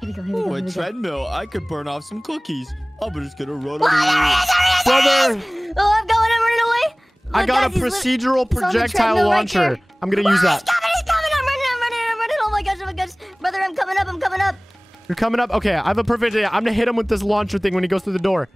Here we go. Here we Oh, go. a Here we go. treadmill. I could burn off some cookies. I'm just gonna run Oh, over there he here. is, there he is, there he Brother! Oh, I'm going. I'm running away. I got guys, a procedural he's on the projectile treadmill right launcher. I'm gonna Oh, use He's that. coming. He's coming. I'm running. I'm running. I'm running. Oh my gosh. Oh my gosh. Brother, I'm coming up. I'm coming up. You're coming up. Okay, I have a perfect idea. I'm gonna hit him with this launcher thing when he goes through the door.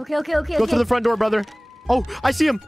Okay, okay, okay, Go okay. through the front door, brother. Oh, I see him.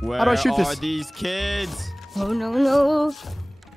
Where do I shoot are this? these kids? Oh no, no.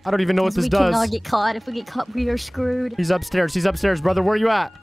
I don't even know what Guys, this we cannot does. get caught. If we get caught, we are screwed. He's upstairs. He's upstairs, brother. Where are you at?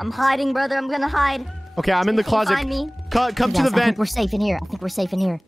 I'm hiding, brother. I'm gonna hide. Okay, I'm in the closet. Find me. Co- come Hey, to the guys, I think vent. we're safe in here. I think we're safe in here.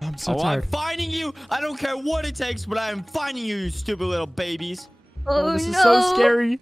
I'm so oh, I'm tired. finding you. I don't care what it takes, but I am finding you, you stupid little babies. Oh, Oh, this no. is so scary.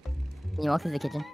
Can you walk through the kitchen?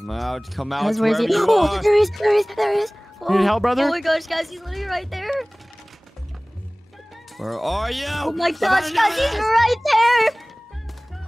Come out, come out, where is he? you Oh, are. there he is. There he is. There he is. Oh, need help, brother? Oh my gosh, guys, he's literally right there. Where are you? Oh my gosh, gonna guys, he's right there.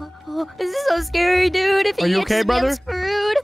Oh, oh, this is so scary, dude. If he Are you catches okay, me, brother? I'm screwed.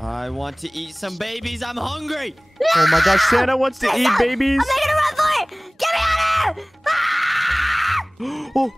I want to eat some babies. I'm hungry. Oh my gosh, Santa wants to eat babies. I'm making a run for it. Get me out of here. Ah! Oh,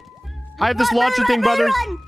I have this Run, launcher run, thing, run, brother. run.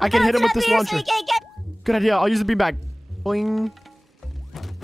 I can hit him with this up here so launcher. he get- Good idea. I'll use the beanbag. Boing.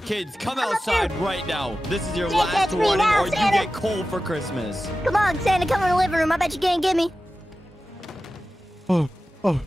Kids, come Come outside right now. This is your Can't last catch me warning, now, or you get cold for Christmas. Come on, Santa, come in the living room. I bet you can't get me. Oh, oh.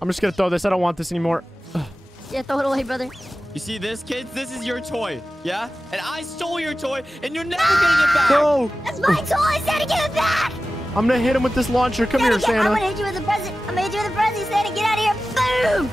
I'm just gonna throw this. I don't want this anymore. Yeah, throw it away, brother. You see this, kids? This is your toy, yeah? And I stole your toy, and you're never getting it back. No! That's my toy, Santa. Give it back. I'm gonna hit him with this launcher. Come Santa, here, get- I'm Santa. gonna hit you with the present. I'm gonna hit you with the present, Santa. Get out of here. Boom.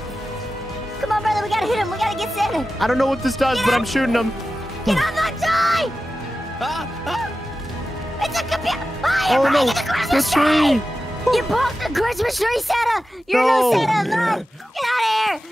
Come on, brother. We gotta hit him. We gotta get Santa. I don't know what this does, but I'm shooting him. Get off my toy. Ah, ah. It's a computer. Oh, you're Oh no, the the Christmas tree! You broke the Christmas tree, Santa. You're No. no, Santa. No. Get out of here.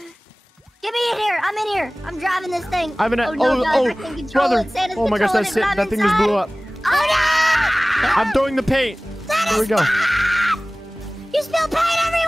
Get me in here. I'm in here. I'm driving this thing. I'm in a- oh, no, oh, oh, I brother. Oh my gosh, that's it. That thing just blew up. Oh no! I'm throwing the paint. There we go. You spilled paint everywhere.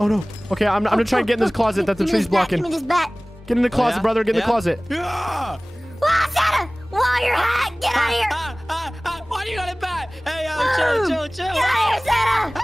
Oh no. Okay, I'm, I'm gonna try and get in this closet that the tree's this bat, blocking. Give me this bat. Get in the closet, Oh, yeah? brother. Get in Yeah? the closet. Yeah! Ah, Santa! Wow, your hat! Get out of here! Ah, ah, ah, why do you got it back? Hey, uh, chill, chill, chill. Get out of here, Santa!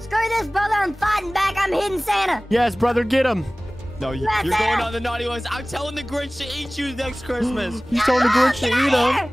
Screw this, brother. I'm fighting back. I'm hitting Santa. Yes, brother, get him. No, you, Yes, you're going on the naughty ones. I'm telling the Grinch to eat you next Christmas. He's telling the Grinch to Get out eat him.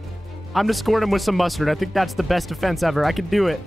I'm just scoring him with some mustard. I think that's the best defense ever. I can do it.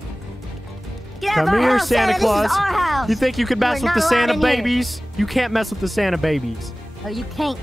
Get out Come of here, house, Santa Santa. Claus. This is our house. You think you could mess are with the Santa in here. babies? You can't mess with the Santa babies. Oh, you can't.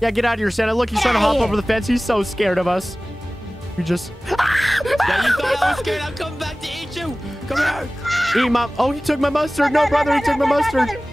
Yeah, get out of here, Santa. Look, he's Get trying to hop here. over the fence. He's so scared of us. We just yeah, you thought I was scared. I'm coming back to eat you. Come here. eat my. Oh, he took my mustard. No, Run, brother, run, he took my run, run, mustard. run, run.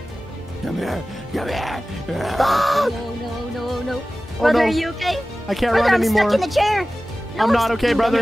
Come here. Come here. No, no, no, no. Oh, Brother, no. are you okay? I can't Brother, run I'm anymore. stuck in the chair. No, I'm not okay, brother.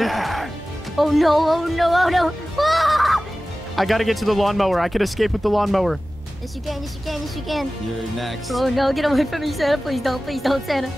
Oh no, oh no, oh no. Ah! I gotta get to the lawnmower. I can escape with the lawnmower. Yes, you can, yes, you can, yes, you can. You're next. Oh no, get away from me, Santa. Please don't, please don't, Santa.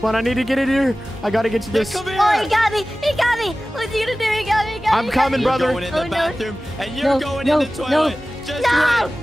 Come on, I need to get in here. I gotta get to Yeah, this. come here. Oh, he got me, he got me. What's he gonna do? He got me, he got me. I'm me. he got coming, me. You're brother. going in Oh, the no. bathroom, and you're No, going no, in the no. toilet. Just No! wait.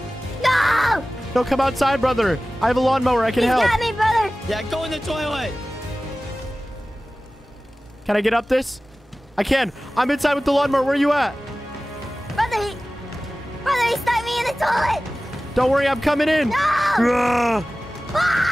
No! No, come outside, brother. I have a lawnmower. I can He's help. got me, brother. Yeah, go in the toilet. Can I get up this? I can. I'm inside with the lawnmower. Where are you at? Brother, he... Brother, he stuck me in the toilet. Don't worry, I'm coming in. No! Ah,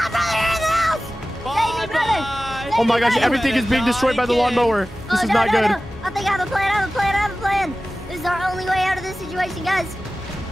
brother, you're in the house. Bye, me, brother. bye. Oh my gosh, Brother. everything is being destroyed by the lawnmower. This oh, is no, not no, good. No. I think I have a plan. I have a plan. I have a plan. This is our only way out of this situation, guys.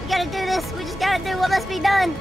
We gotta do this. We just gotta do what must be done.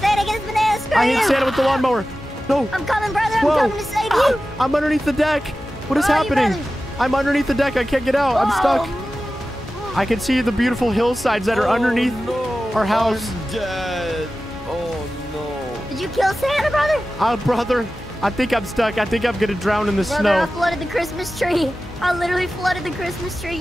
Santa, get his banana. Screw I you. hit Santa with the lawnmower. No. I'm coming, brother. I'm Whoa. coming to save Ah, you. I'm underneath the deck. What is Where are you, happening? I'm underneath the deck. I can't get out. I'm stuck. Oh, I can see the beautiful hillsides that are Oh, underneath no. our house. I'm dead. Oh no. Did you kill Santa, brother? Oh, brother. I think I'm stuck. I think I'm gonna drown in the Brother, I flooded the Christmas tree. I literally flooded the Christmas tree,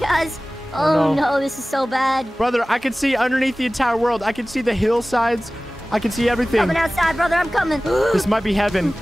guys. Oh, Oh, no. no. this is so bad. Brother, I can see underneath the entire world. I can see the hillsides. I can see everything. Coming outside, brother. I'm coming. This might be heaven.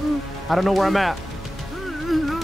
I don't know where I'm at. Mm-hmm.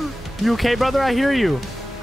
You okay, brother? I hear you.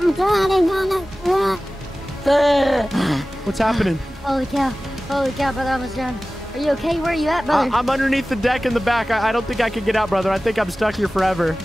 What's happening? Holy cow. Holy cow, brother. I almost drowned. Are you okay? Where are you at, I- brother? I'm underneath the deck in the back. I, I don't think I can get out, brother. I think I'm stuck here forever.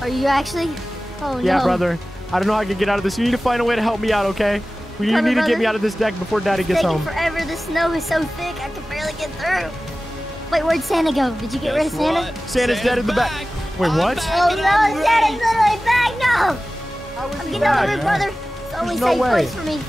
Are you actually? Oh, no. Yeah, no. brother. I don't know how I can get out of this. You need to find a way to help me out, okay? We you need to get me out of this deck before Daddy gets home. forever. The snow is so thick. I can barely get through. Wait, where'd Santa go? Did you get rid of Santa? what? Santa's dead in the back. back. Wait, I'm what? back Oh, and no. I'm Santa's literally back. No. I'm getting on the roof, brother. It's the only no safe way. place for me.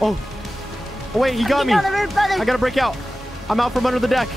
Oh. Oh, wait, he I'm got me. on the roof, brother. I gotta break out. I'm out from under the deck.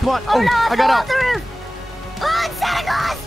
Come on. Oh, oh no, I, I fell got out. the roof. Oh, it's Santa Claus.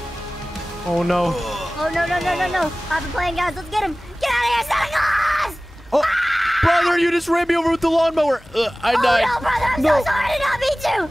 Oh, no. Oh, no, no, no, no, no. I have been playing guys. Let's get him. Get out of here, Santa Claus. Oh, ah! Brother, you just ran me over with the lawnmower. Ugh, I Oh, died. no, brother. I'm No. so sorry. Not mean to.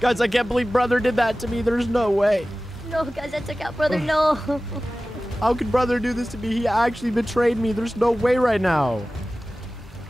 Guys, I can't believe brother did that to me. There's no way. No, guys, I took out brother. No. How could brother do this to me? He actually betrayed me. There's no way right now.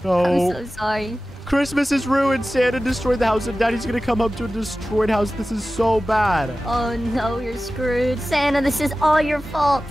No. I'm so sorry. Christmas is ruined. Santa destroyed the house, and Daddy's gonna come up to a destroyed house. This is so bad. Oh, no, you're screwed. Santa, this is all your fault.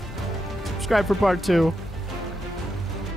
Subscribe for part two.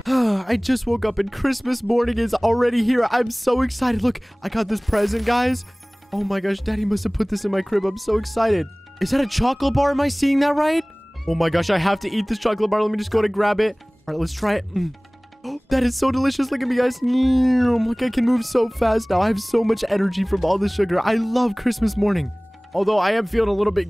I just woke up and Christmas morning is already here. I'm so excited. Look, I got this present, guys. Oh my gosh, Daddy must have put this in my crib. I'm so excited. Is that a chocolate bar? Am I seeing that right? Oh my gosh, I have to eat this chocolate bar. Let me just go to grab it. All right, let's try it. Mm. Oh, that is so delicious. Look at me, guys. Mm, Look, I can move so fast now. I have so much energy from all the sugar. I love Christmas morning. Although I am feeling a little bit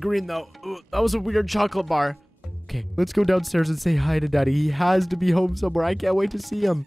green, though. Ugh, that was a weird chocolate bar. Okay, let's go downstairs and say hi to Daddy. He has to be home somewhere. I can't wait to see him.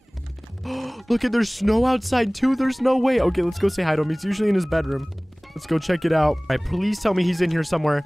Look at there's snow outside too. There's no way. Okay, let's go say hi to him. He's usually in his bedroom. Let's go check it out. All right, please tell me he's in here somewhere.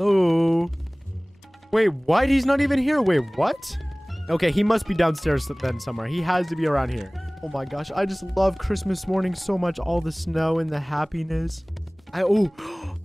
Oh. Wait, what? He's not even here. Wait, what? Okay, he must be downstairs then somewhere. He has to be around here. Oh my gosh, I just love Christmas morning so much. All the snow and the happiness. I oh,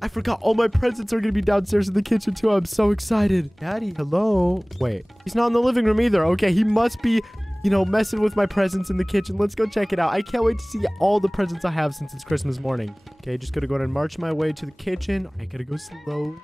I forgot all my presents are gonna be downstairs in the kitchen too. I'm so excited. Daddy, hello. Wait, he's not in the living room either. Okay, he must be, you know, messing with my presents in the kitchen. Let's go check it out. I can't wait to see all the presents I have since it's Christmas morning. Okay, just gonna go ahead and march my way to the kitchen. I gotta go slow.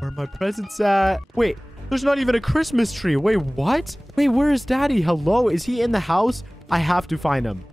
Where are my presents at? Wait, there's not even a Christmas tree. Wait, what? Wait, where is Daddy? Hello, is he in the house? I have to find him.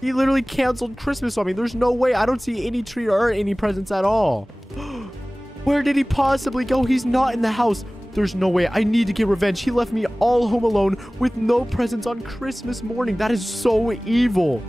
He literally canceled Christmas on me. There's no way. I don't see any tree or any presents at all. Where did he possibly go? He's not in the house. There's no way. I need to get revenge. He left me all home alone with no presents on Christmas morning. That is so evil.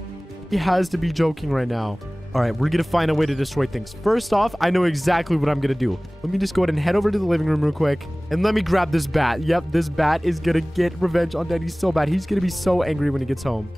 He has to be joking right now. All right, we're going to find a way to destroy things. First off, I know exactly what I'm going to do. Let me just go ahead and head over to the living room real quick. And let me grab this bat. Yep, this bat is going to get revenge on Daddy so bad. He's going to be so angry when he gets home.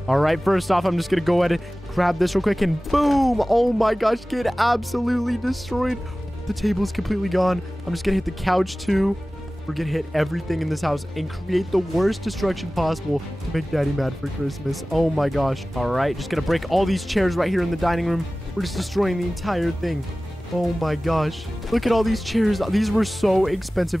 All right, first off, I'm just going to go ahead and grab this real quick. And boom! Oh my gosh, get absolutely destroyed. The table is completely gone. I'm just going to hit the couch too. We're we're gonna hit everything in this house and create the worst destruction possible to make daddy mad for Christmas. Oh my gosh. All right, just gonna break all these chairs right here in the dining room. We're just destroying the entire thing. Oh my gosh. Look at all these chairs. These were so expensive.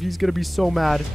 He's gonna be so mad.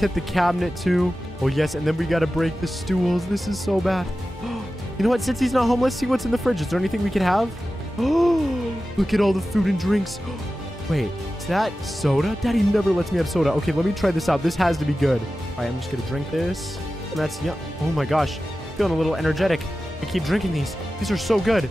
Hit the cabinet too. Oh yes, and then we gotta break the stools. This is so bad. You know what? Since he's not home, let's see what's in the fridge. Is there anything we can have? Oh, look at all the food and drinks. Wait, is that soda? Daddy never lets me have soda. Okay, let me try this out. This has to be good. All right, I'm just gonna drink this. And that's yeah. Oh my gosh, feeling a little energetic. I keep drinking these. These are so good.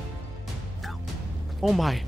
Oh my.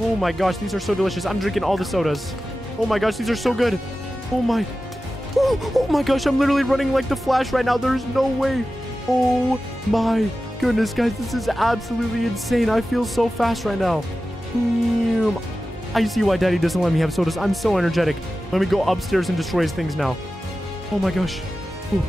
Oh my gosh, these are so delicious. I'm drinking all the sodas. Oh my gosh, these are so good. Oh my. Oh, oh my gosh, I'm literally running like the Flash right now. There's no way. Oh my goodness, guys. This is absolutely insane. I feel so fast right now. Damn. I see why daddy doesn't let me have sodas. I'm so energetic. Let me go upstairs and destroy his things now. Oh my gosh. Whew.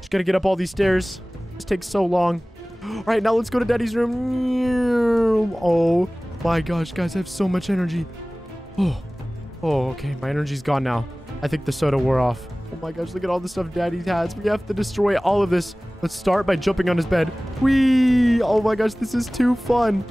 Just gotta get up all these stairs. This takes so long. All right, now let's go to daddy's room. Oh my gosh, guys. I have so much energy. Oh, oh, okay. My energy's gone now. I think the soda wore off. Oh my gosh, look at all the stuff daddy has. We have to destroy all of this. Let's start by jumping on his bed. Whee! Oh my gosh, this is too fun.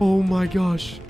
Oh my gosh.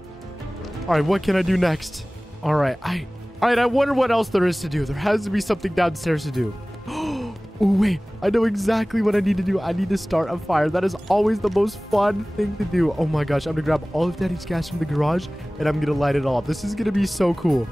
All right, what can I do next? All right, I... All right, I wonder what else there is to do. There has to be something downstairs to do. Oh, wait. I know exactly what I need to do. I need to start a fire. That is always the most fun thing to do. Oh my gosh, I'm going to grab all of Daddy's gas from the garage, and I'm going to light it all up. This is going to be so cool.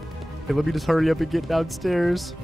Okay, let me just hurry up and get downstairs.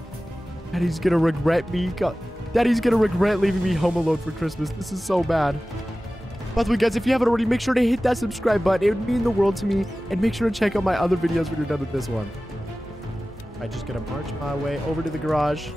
Daddy's to regret me. God. Daddy's to regret leaving me home alone for Christmas. This is so bad. By the way, guys, if you haven't already, make sure to hit that subscribe button. It would mean the world to me. And make sure to check out my other videos when you're done with this one. I just gotta march my way over to the garage.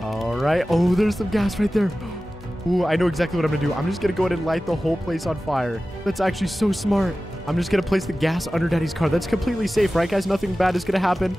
All right. Oh, there's some gas right there. Ooh, I know exactly what I'm gonna do. I'm just gonna go ahead and light the whole place on fire. That's actually so smart. I'm just gonna place the gas under Daddy's car. That's completely safe, right, guys? Nothing bad is gonna happen.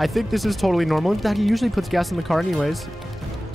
I think this is totally normal. Daddy usually puts gas in the car anyways.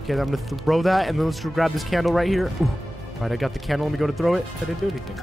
Okay, I'm gonna throw that, and then let's grab this candle right here. Ooh. All right, I got the candle. Let me go to throw it. I didn't do anything.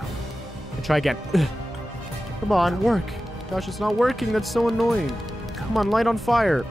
And try again. Come on, work. Gosh, it's not working. That's so annoying. Come on, light on fire.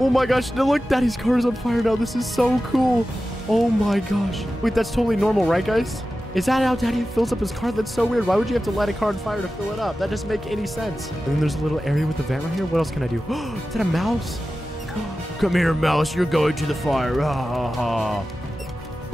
oh my gosh, Now look, Daddy's car is on fire now. This is so cool. Oh my gosh. Wait, that's totally normal, right, guys? Is that how Daddy fills up his car? That's so weird. Why would you have to light a car on fire to fill it up? That doesn't make any sense. And then there's a little area with the vent right here. What else can I do? is that a mouse? Come here, mouse. You're going to the fire. Ah,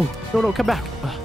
Oh, no, no, come back. Ugh.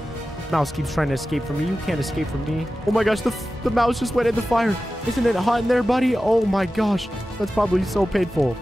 Mouse keeps trying to escape from me. You can't escape from me. Oh my gosh, the, the mouse just went in the fire. Isn't it hot in there, buddy? Oh my gosh. That's probably so painful.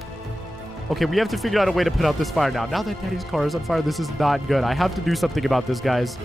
Okay, we have to figure out a way to put out this fire now. Now that Daddy's car is on fire, this is not good. I have to do something about this, guys.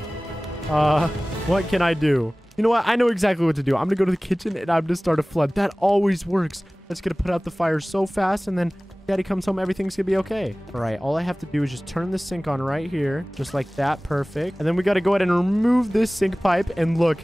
Uh, what can I do? You know what? I know exactly what to do. I'm going to go to the kitchen and I'm going to start a flood. That always works. That's going to put out the fire so fast and then Daddy comes home, everything's gonna be okay. All right, all I have to do is just turn the sink on right here, just like that, perfect. And then we gotta go ahead and remove this sink pipe, and look,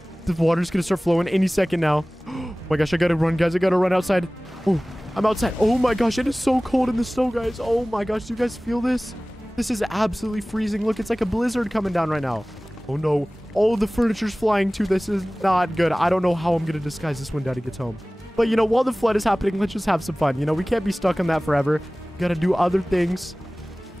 the water's gonna start flowing any second now. Oh my gosh, I gotta run, guys. I gotta run outside. Oh, I'm outside. Oh my gosh, it is so cold in the snow, guys. Oh my gosh, do you guys feel this? This is absolutely freezing. Look, it's like a blizzard coming down right now. Oh no, all the furniture's flying too. This is not good. I don't know how I'm gonna disguise this when Daddy gets home. But, you know, while the flood is happening, let's just have some fun. You know, we can't be stuck on that forever. Gotta do other things.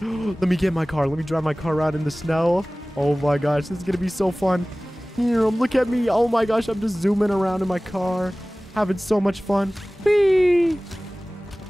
Let me get my car. Let me drive my car around in the snow. Oh my gosh, this is gonna be so fun. Here, look at me. Oh my gosh, I'm just zooming around in my car. Having so much fun. Whee!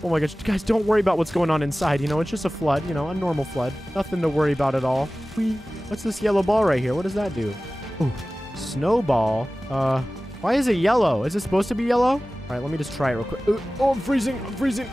Oh my gosh, guys, don't worry about what's going on inside. You know, it's just a flood, you know, a normal flood. Nothing to worry about at all. Whee! What's this yellow ball right here? What does that do? Oh, snowball. Uh, why is it yellow? Is it supposed to be yellow? All right, let me just try it real quick. Oh, I'm freezing. I'm freezing.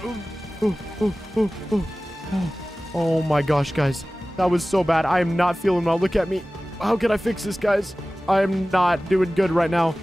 Uh, uh, oh, oh my gosh, guys. That was so bad. I am not feeling well. Look at me. How can I fix this, guys? I am not doing good right now.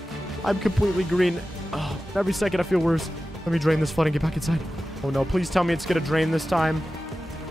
I'm completely green. Oh, every second I feel worse. Let me drain this flood and get back inside. Oh no, please tell me it's gonna drain this time.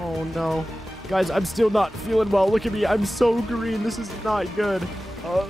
Oh no. Guys, I'm still not feeling well. Look at me. I'm so green. This is not good. Uh,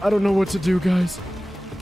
I don't know what to do, guys.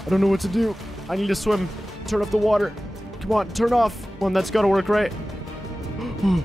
I don't know what to do. I need to swim. Turn off the water. Come on, turn off. One, that's gotta work, right? oh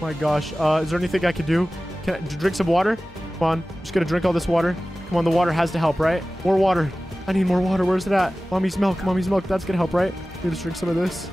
my gosh. Uh, is there anything I could do? Can I drink some water? Come on. I'm just gonna drink all this water. Come on, the water has to help, right? More water. I need more water. Where's it at? Mommy's milk. Mommy's milk. That's gonna help, right? Let me just drink some of this.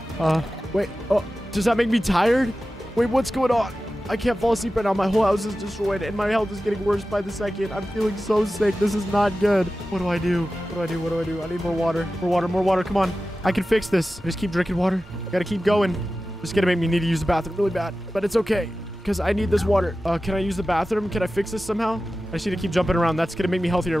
Uh, Wait, oh, does that make me tired? Wait, what's going on? I can't fall asleep right now. My whole house is destroyed and my health is getting worse by the second. I'm feeling so sick. This is not good. What do I do? What do I do? What do I do? I need more water. More water, more water. Come on. I can fix this. I just keep drinking water. Gotta keep going. This is gonna make me need to use the bathroom really bad, but it's okay because I need this water. Uh, can I use the bathroom? Can I fix this somehow? I just need to keep jumping around. That's gonna make me healthier,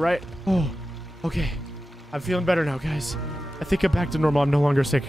right? Oh, okay. I'm feeling better now, guys. I think I'm back to normal. I'm no longer sick.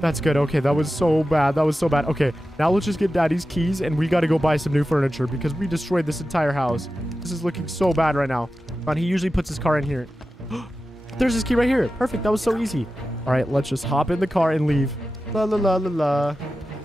That's good. Okay, that was so bad. That was so bad. Okay, now let's just get daddy's keys and we got to go buy some new furniture because we destroyed this entire house. This is looking so bad right now. On, he usually puts his car in here. There's his key right here. Perfect. That was so easy. All right, let's just hop in the car and leave. La la la la la.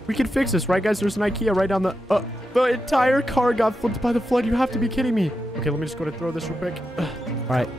We can fix this, right, guys? There's an IKEA right down the... Uh, the entire car got flipped by the flood. You have to be kidding me. Okay, let me just go to throw this real quick. All right.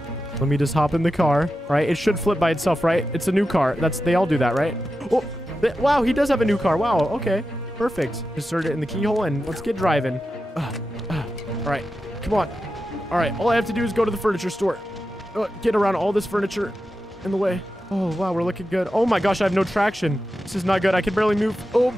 Let me just hop in the car. Right, it should flip by itself, right? It's a new car. That's They all do that, right? Oh, wow, he does have a new car. Wow, okay. Perfect. Insert it in the keyhole and let's get driving. Uh, uh, all right, come on. All right, all I have to do is go to the furniture store. Uh, get around all this furniture in the way. Oh, wow, we're looking good. Oh my gosh, I have no traction. This is not good. I can barely move. Oh,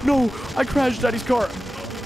no, I crashed Daddy's car.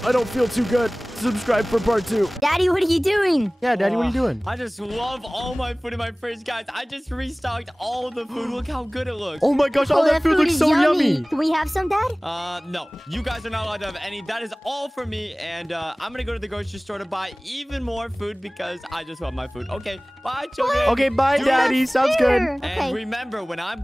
I don't feel too good. Subscribe for part two. Daddy, what are you doing? Yeah, Daddy, what are you doing? I just love all my food in my fridge, guys. I just restocked all the food. Look how good it looks. Oh my gosh, all Oh, that food looks so yummy. Can we have some, Dad? Uh, no. You guys are not allowed to have any. That is all for me. And uh, I'm going to go to the grocery store to buy even more food because I just love my food. Okay, bye, children. Okay, bye, Do Daddy. not- Sounds good. Fair. And Okay. remember, when I'm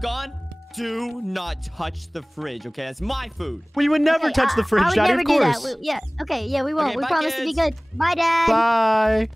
gone, do not touch the fridge, okay? That's my food. We would never Okay, touch I- the uh, fridge, I would Daddy, never of do that. course. We- yeah. Okay. Yeah, we won't. Okay, we bye, promise to be good. Bye, Dad. Bye.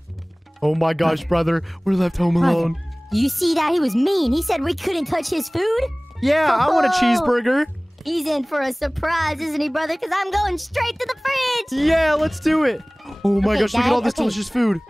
Oh my gosh, brother. We're left home Brother. alone. You see that? He was mean. He said we couldn't touch his food. Yeah, I want a Oh. cheeseburger. He's in for a surprise, isn't he, brother? Because I'm going straight to the fridge. Yeah, let's do it. Oh my Okay, gosh, look at all this okay. delicious food.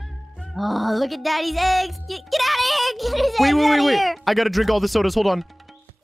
Oh, look at Daddy's eggs. Get, get out of here. Get his Wait, eggs wait, out wait, of wait. here. I gotta drink all the sodas. Hold on.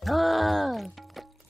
Oh.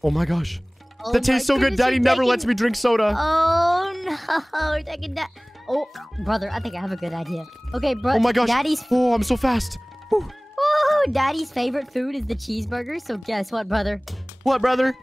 Oh my gosh. Oh that tastes so good. Daddy never taking- lets me drink soda. Oh no, we're taking that. Oh, brother, I think I have a good idea. Okay, bro. Oh my gosh. Daddy's Oh, I'm so fast. Whew. oh, Daddy's favorite food is the cheeseburger. So guess what, brother? What, brother?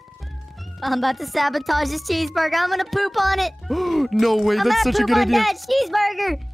I'm about to sabotage this cheeseburger. I'm gonna poop on it. no way. I'm That's such a good on idea. Dad's cheeseburger.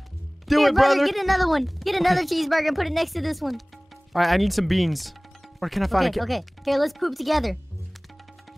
Do Here, it, brother. Get another one. Get another cheeseburger and put it next to this one. All right, I need some beans. Where can I find Okay, a okay. Here, let's poop together.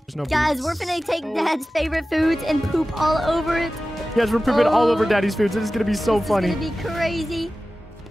There's no Guys, we're gonna take Dad's favorite foods and poop all over it. Guys, we're pooping all over Oh. Daddy's foods. It is gonna be so This funny. is gonna be crazy.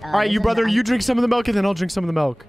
Uh, All right, you brother, you drink some of the milk and then I'll drink some of the milk.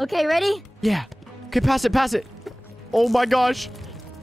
Okay, ready? Yeah. Okay, pass it, pass it. Oh my gosh.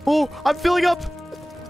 Oh, I'm filling up.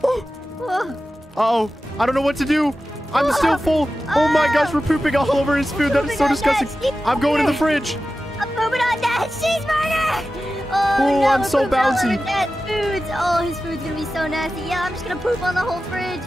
Oh, Oh, uh-oh. I don't know what to do. I'm still full. Oh my gosh, we're pooping all over his food. That is so disgusting. I'm going in the fridge. I'm pooping on Dad's cheeseburger. Oh, Oh, no, I'm so pooping all over bouncy. Dad's foods. Oh, his food's gonna be so nasty. Yeah, I'm just gonna poop on the whole fridge.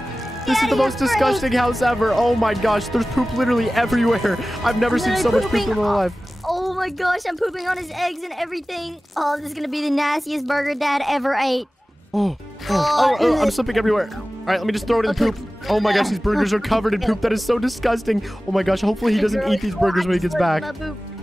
This is the most disgusting house ever. Oh my gosh, there's poop literally everywhere. I've never seen so much poop in my life. Oh my gosh, I'm pooping on his eggs and everything. Oh, this is gonna be the nastiest burger Dad ever ate. Oh, oh, oh, oh, oh I'm slipping everywhere. All right, let me just throw it in Okay. poop. Oh my gosh, these burgers are covered in poop. That is so disgusting. Oh my gosh, hopefully he doesn't eat these "Oh, burgers when he gets back.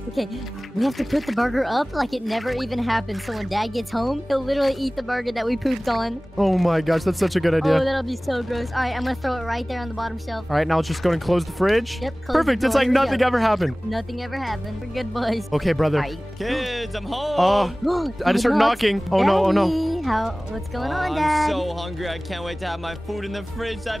My poop." Okay, we have to put the burger up like it never even happened. So when Dad gets home, he'll literally eat the burger that we pooped on. Oh my gosh, that's such a good idea. Oh, idea. that'll be so gross. All right, I'm gonna throw it right there on the bottom shelf. All right, now let's just go and close the fridge. Yep, close the Perfect. It's like nothing go. ever happened. Nothing ever happened. We're good boys. Okay, brother. All right. Kids, I'm home. Oh, home. I just heard knocking. Oh no, oh no. Daddy, How? What's going Oh, on, I'm so hungry. I can't wait to have my food in the fridge that I've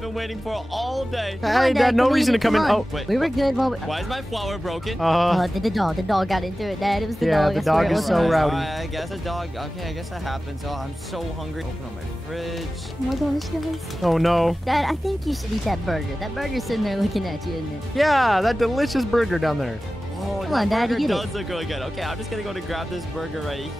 been waiting for all day. Come Hey, on, Dad, no reason to it, come in. Oh, Wait, We were good while we. why is my flour broken? uh, Oh, the, the dog. The dog got into it, Dad. It was the Yeah, dog. the dog it is was so rowdy. alright, I guess a dog. Okay, I guess that happens. Oh, I'm so hungry. Open up my fridge. Oh my gosh, guys. oh no. Dad, I think you should eat that burger. That burger's sitting there looking at you, isn't it? Yeah, that delicious burger down there. Oh, Come on, Dad, burger get it. does look really good. Okay, I'm just gonna go to grab this burger right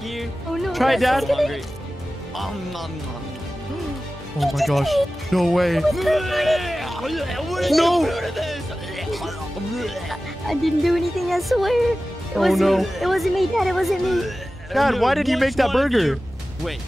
here. Oh no. Try it, Dad. Dad. I'm so hungry. Um, nom, nom. Oh my gosh. No way. What did No. I didn't do anything, I swear. It Oh, wasn't, no. It wasn't me, Dad. It wasn't me. Dad, why did you make that burger? Wait,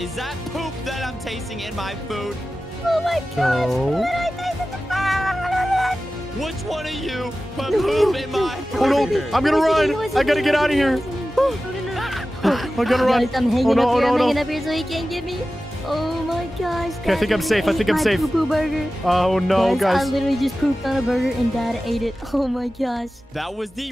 is that poop that I'm tasting in my food? Oh my gosh. No. What I taste in the burger? Which one of you put poop in my Oh no, burger? I'm gonna It wasn't me, run. I gotta get out of here. wasn't me, it wasn't me. No, no, no. I gotta run. Guys, I'm hanging Oh no, up oh here. no, I'm no. hanging up here so he can't get me. Oh my gosh. Okay, I think I'm safe, I think I'm safe. Poo poo burger. Oh no, I guys. I literally just pooped on a burger and dad ate it. Oh my gosh. That was the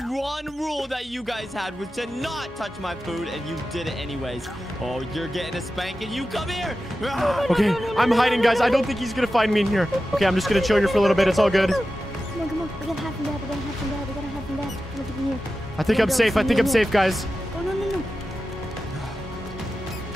one rule that you guys had, was to not touch my food, and you did it anyways. Oh, you're getting a spanking. You come here. Ah! Okay, I'm hiding, guys. I don't think he's gonna find me in here. Okay, I'm just gonna chill here for a little bit. It's all good. Come on, come on. We gotta have him dad. We gotta have him dad. We gotta have him dad. Come on, get in here. I think I'm safe. I think I'm safe, guys. Oh, no, no, no.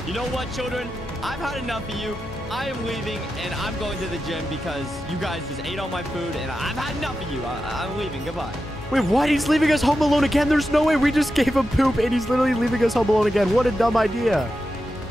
You know what, children? I've had enough of you. I am leaving, and I'm going to the gym because you guys just ate all my food, and I've had enough of you. I I'm leaving. Goodbye. Wait, what? He's leaving us home alone again? There's no way. We just gave him poop, and he's literally leaving us home alone again. What a dumb idea.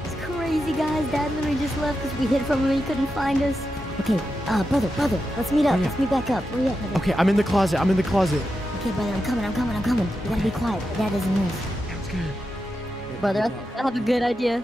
It's crazy, guys. Dad literally just left because we hid from him and he couldn't find us. Okay, uh, brother, brother, let's meet up. Oh, yeah. Let's meet back up. Where you at, brother? Okay, I'm in the closet. I'm in the closet. Okay, brother, I'm coming, I'm coming, I'm coming. You gotta be quiet. Dad doesn't hear us. That's good. Brother, I, I have a good idea.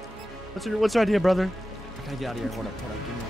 What's your What's your idea, brother? I gotta get out of here. Hold up, hold up. Give me.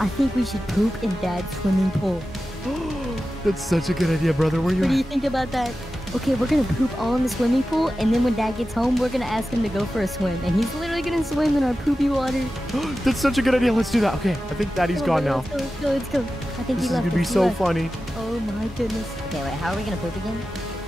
I think we should poop in Dad's swimming pool. That's such a good idea, brother. Where What do you? you think about that? Okay, we're gonna poop all in the swimming pool, and then when Dad gets home, we're gonna ask him to go for a swim, and he's literally gonna swim in our poopy water. That's such a good idea. Let's do that. Okay, I think Daddy's Come on, gone brother, now. Let's go, let's go, let's go. I think This he is gonna be so left. funny. Oh my goodness. Okay, wait, how are we gonna poop again?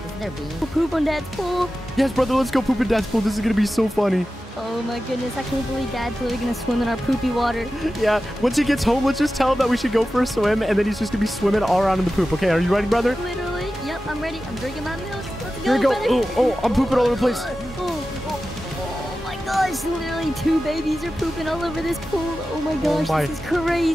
Isn't there beans? We'll poop on Dad's pool. Yes, brother. Let's go poop in Dad's pool. This is gonna be so funny. Oh my goodness, I can't believe Dad's literally gonna swim in our poopy water. Yeah. Once he gets home, let's just tell him that we should go for a swim, and then he's just gonna be swimming all around in the poop. Okay, are you ready, brother? Literally, yep, I'm ready. I'm drinking my milk. Let's go, Here we go. brother. Oh, oh, I'm pooping all over the place. Oh, oh, oh my gosh, literally two babies are pooping all over this pool. Oh my oh gosh, my. this is crazy.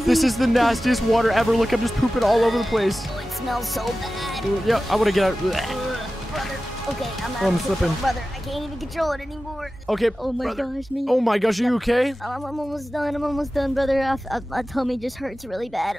This is the nastiest water ever. Look, I'm just pooping all over the place. Oh, it smells so bad. Yeah, I want to get out. Brother. Okay, I'm out Oh, I'm of control, slipping. brother. I can't even control it anymore. Okay. Oh my brother. gosh, me. Oh my gosh, are you okay? I'm, I'm almost done. I'm almost done, brother. I, I, my tummy just hurts really bad.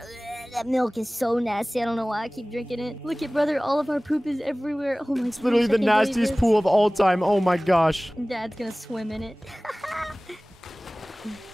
That milk is so nasty. I don't know why I keep drinking it. Look at brother. All of our poop is everywhere. Oh my It's literally the I can't believe nastiest this. pool of all time. Oh my gosh. Dad's gonna swim in it.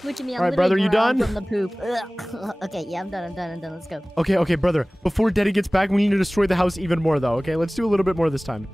Look at me. I'm All right, brother, literally you brown done? From the poop. Ugh. okay, yeah, I'm done. I'm done. I'm done. Let's go. Okay, okay, brother. Before Daddy gets back, we need to destroy the house even more, though. Okay, let's do a little bit more this time.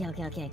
Okay, okay, okay.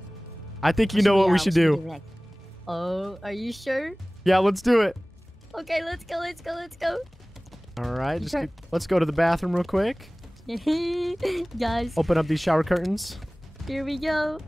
I think you know what we um, should do. next? Oh, are you sure? Yeah, let's do it. Okay, let's go. Let's go. Let's go. All right, just Sure. get- let's go to the bathroom real quick. Guys, Open up these shower curtains. here we go.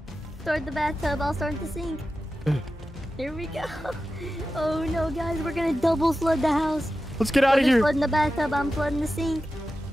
Start the bathtub. I'll start the sink. Here we go. Oh no, guys, we're gonna double flood the house. Let's get out of Brother's here. flooding the bathtub. I'm flooding the sink.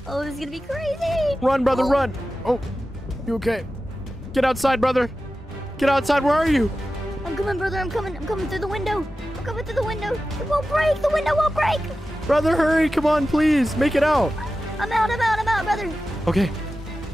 Oh, this is gonna be crazy. Run, brother, Oh. run. Oh, you okay? Get outside, brother. Get outside. Where are you? I'm coming, brother. I'm coming. I'm coming through the window. I'm coming through the window. It won't break. The window won't break. Brother, hurry. Come on, please. Make it out. I'm out. I'm out. I'm out, brother. Okay.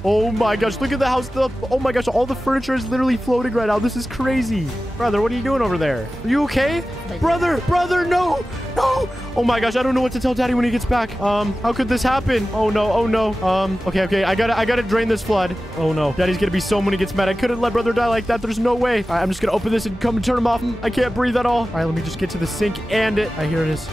Oh my gosh, look at the house. The, oh my gosh, all the furniture is literally floating right now. This is crazy. Brother, what are you doing over there? Are you okay? Brother, brother, no, no. Oh my gosh, I don't know what to tell daddy when he gets back. Um, how could this happen? Oh no, oh no. Um, okay, okay, I gotta, I gotta drain this flood. Oh no, daddy's gonna be so when he gets mad. I couldn't let brother die like that. There's no way. I'm just gonna open this and come and turn him off. I can't breathe at all. All right, let me just get to the sink and it. I hear it is.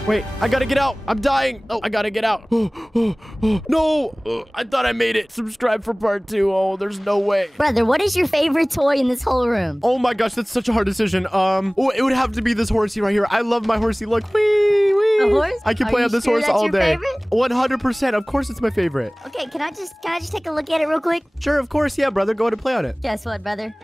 Wait, I gotta get out. I'm dying. Oh, I gotta get out. no, Uh, I thought I made it. Subscribe for part two. Oh, there's no way. Brother, what is your favorite toy in this whole room? Oh my gosh, that's such a hard decision. Um, oh, it would have to be this horsey right here. I love my horsey. Look, wee, wee. A horse? I can play on this sure horse all day. favorite? 100%. Of course, it's my favorite. Okay, can I just can I just take a look at it real quick? Sure, of course. Yeah, brother. Go ahead and play on it. Guess what, brother?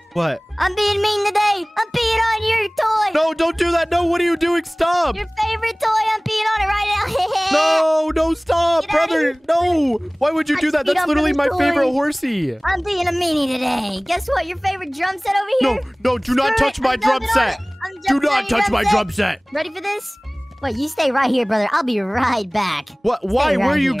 What? I'm being mean today. I'm peeing on your toy. No, don't do that. No, what are you doing? Stop. Your favorite toy. I'm peeing on it right now. No, no, stop, Get brother. No. Why would you I do that? That's literally my this favorite horsey. I'm being a meanie today. Guess what? Your favorite drum set over here? No, no, do not Screw touch it. my I'm drum set. Do not touch my set. drum set. Ready for this? Wait, you stay right here, brother. I'll be right back. What? Why? Stay Where are you here.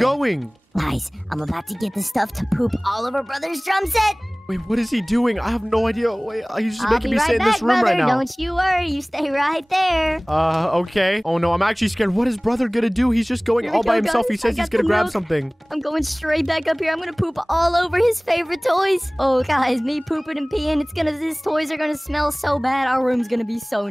going? Guys, I'm about to get the stuff to poop all over brother's drum set. Wait, what is he doing? I have no idea. Wait, he's just I'll making me right sit in this room brother. right now. Don't you worry. You stay right there. Uh, okay. Oh no, I'm actually scared. What is brother gonna do? He's just going Here all by himself. He guys. I says he's gonna grab milk. something. I'm going straight back up here. I'm gonna poop all over his favorite toys. Oh, guys, me pooping and peeing. It's gonna. These toys are gonna smell so bad. Our room's gonna be so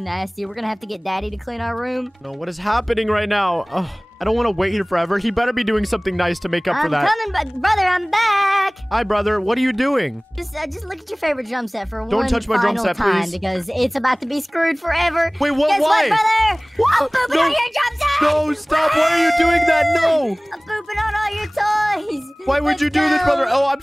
nasty. We're gonna have to get Daddy to clean our room. No, what is happening right now? Ugh, I don't want to wait here forever. He better be doing something nice to make up for that. I'm coming, brother, I'm back. Hi, brother. What are you doing? Just, uh, just look at your favorite drum set for Don't one touch my drum set, time please. because it's about to be screwed forever. Wait, what? Guess why? what, brother? What? I'm pooping No. on your drum set. No, stop. Why are you doing that? No. I'm pooping on all your toys. Why would Let's you do this, brother? Oh, I'm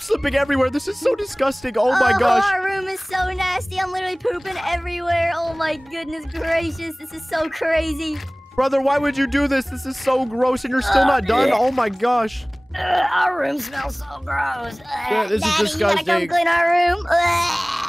slipping everywhere. This is so disgusting. Oh my gosh. Our room is so nasty. I'm literally pooping everywhere. Oh my goodness gracious. This is so crazy. Brother, why would you do this? This is so gross and you're still not done. Oh my gosh. Ugh, our room smells so gross. Ugh, Yeah, this is Daddy, You gotta disgusting. come clean our room. Ugh.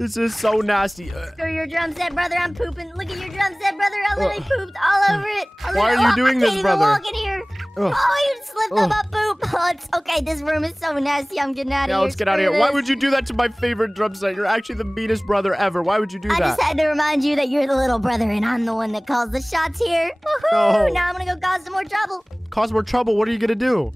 This is so nasty. Ugh. Screw your drum set, brother. I'm pooping. Look at your drum set, brother. I literally uh, pooped all over it. I Why are you oh, doing I this, can't even brother? walk in here. Ugh. Oh, you slipped on my poop. Oh, it's okay. This room is so nasty. I'm getting out of Yeah, here. let's get out of here. Why would you do that to my favorite drum set? You're actually the meanest brother ever. Why would you do I that? I just had to remind you that you're the little brother and I'm the one that calls the shots here. Woohoo! No. Now I'm gonna go cause some more trouble. Cause more trouble. What are you gonna do?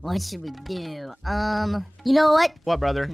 What should we do? Um, you know what? What, brother?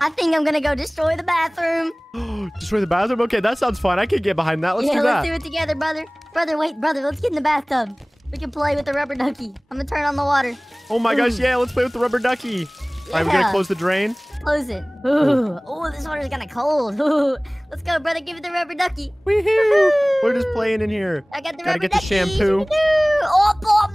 I think I'm gonna go destroy the bathroom. Destroy the bathroom? Okay, that sounds fun. I can get behind that. Let's yeah, do that. let's do it together, brother. Brother, wait, brother, let's get in the bathtub. We can play with the rubber ducky. I'm gonna turn on the water. Oh my gosh, yeah, let's play with the rubber ducky. All right, we're gonna close the drain. Close it. Ooh, oh, this water's kinda cold. Ooh. Let's go, brother. Give it the rubber ducky. Woohoo! We're just playing in here. I got the Gotta rubber get the shampoo. Woo-hoo. Oh, Bob,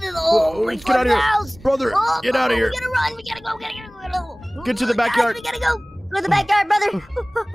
this- oh, Whoa, we get outta flipped here. house. Brother, Oh, get oh, out of here. We gotta run. We gotta go. We gotta go. We gotta go. Get to oh, the Oh my gosh, backyard. we gotta go. Go to the backyard, brother.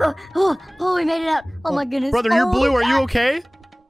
oh, oh, oh, we made it out. Oh my oh, goodness. Brother, you're Oh, blue. Are you okay?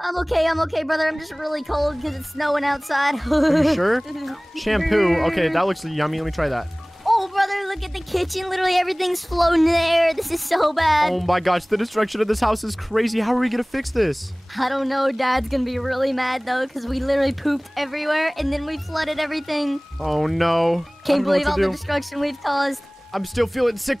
I'm okay. I'm okay, brother. I'm just really cold because it's snowing outside. Are you sure? Shampoo. Okay, that looks yummy. Let me try that. Oh, brother, look at the kitchen. Literally everything's floating there. This is so bad. Oh my gosh, the destruction of this house is crazy. How are we gonna fix this? I don't know. Dad's gonna be really mad though because we literally pooped everywhere and then we flooded everything. Oh no. Can't believe all to the destruction we've caused. I'm still feeling sick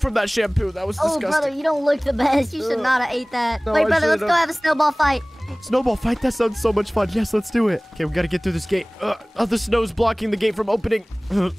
from that shampoo. That was Oh, disgusting. brother, you don't look the best. You should Ugh. not have ate that. No, I Wait, brother, let's go have a snowball fight. Snowball fight. That sounds so much fun. Yes, let's do it. Okay, we gotta get through this gate. Uh, oh, the snow's blocking the gate from opening.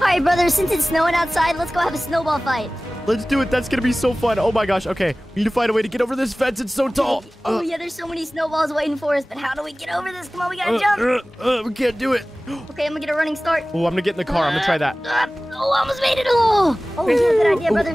right, brother, since it's snowing outside, let's go have a snowball fight. Let's do it. That's gonna be so fun. Oh my gosh. Okay, we need to find a way to get over this fence. It's so tall. Oh, Uh, yeah, there's so many snowballs waiting for us, but how do we get over this? Come on, we gotta uh, jump. uh, uh, we can't do it. Okay, I'm gonna get a running start. Oh, I'm gonna get in the car. I'm gonna try that. Uh, oh, I almost made it. Oh, oh, yeah, good idea, brother.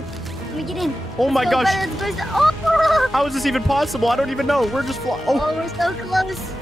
Let me get in. Oh Let's my go, gosh. brother, let's go. Oh, How is this even possible? I don't even know. We're just fly. Oh, oh, we're so close.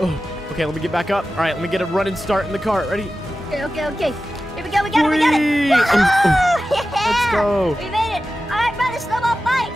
oh. Okay, let me get back up. All right, let me get a running start in the car. Ready? Okay, okay, okay. We go. We got it. We got it. Whee! Oh, Yeah! Let's go. We made it. All right, brother, snowball fight.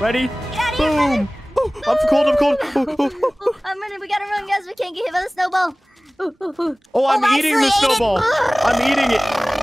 Ready? Get of here. Boom. Oh, I'm cold. I'm cold. Oh, oh, oh. I'm running. We gotta run, guys. We can't get hit by the snowball. Oh, I'm oh, I eating the actually ate it. snowball. I'm eating it.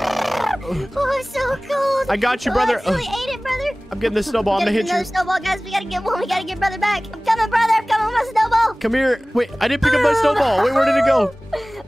Oh, I'm so cold. I got you, Oh, brother. I actually ate it, brother. I'm getting the snowball. I'm gonna hit you. snowball, guys. We gotta get one. We gotta get brother back. I'm coming, brother. I'm coming with my snowball. Come here. Wait, I didn't pick up my snowball. Wait, where did it go?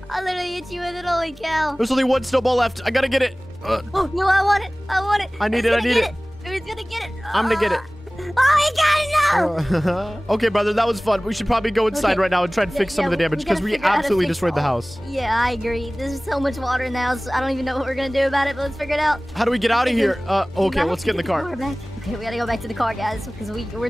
I literally hit you with it. Holy cow. There's only one snowball left. I gotta get it. Uh, Oh, no, I want it. I want it. I need Who's it, I need get it. Who's gonna get it? I'm gonna get it. Oh, he got it now. okay, brother, that was fun. We should probably go inside Okay. right now and try and Yeah, fix some yeah, of the damage because we figure out how to absolutely destroyed the house. Yeah, I agree. There's so much water in the house. I don't even know what we're gonna do about it, but let's figure it out. How do we get out of here? Uh, okay, let's get in the car. back. Okay, we gotta go back to the car, guys, because we we're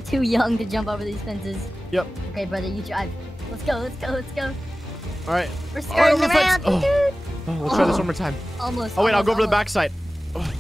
too young to jump over these fences. Yep. Okay, brother, you drive. Let's go. Let's go. Let's go. All right. We're skirting fence. around. Oh. Dude. Oh, let's try this one more time. Almost. Oh wait, I'll almost, go over the almost. backside.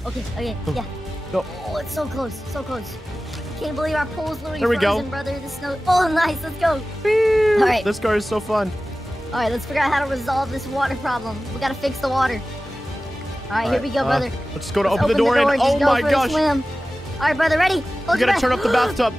Okay. Okay. Yeah. No. Oh, it's so close. So close. Can't believe our pole's literally There we go. frozen, brother. The snow. Oh, nice. Let's go. All right. This car is so fun. All right. Let's figure out how to resolve this water problem. We gotta fix the water. All right. All here right, we go, uh, brother. Let's go to Let's open, the door, in. Just Oh go my for a gosh. Swim. All right, brother. Ready? We Hold gotta your turn up the bathtub.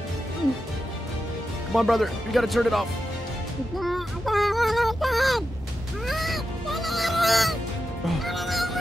Come on, brother. We gotta turn it off.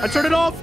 I turned it off.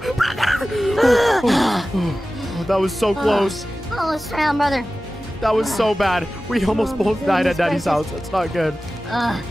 Oh, that was so close. Oh, almost drowned, brother. That was so bad. We oh, almost Oh, both died at Daddy's house. That's not good. Uh,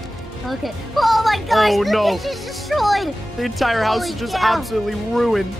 okay. Oh my oh, gosh, Oh, the no. kitchen's destroyed. The entire house Holy is just cow. absolutely ruined.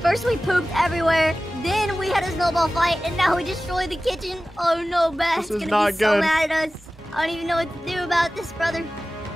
First we pooped everywhere, then we had a snowball fight, and now we destroyed the kitchen. Oh no, is gonna not be so mad at us. I don't even know what to do about this, brother.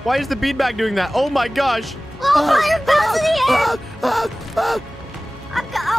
Why is the beanbag doing that? Oh my gosh. Oh, fire bounce in the ah, air! Ah, ah, I'm go- I want to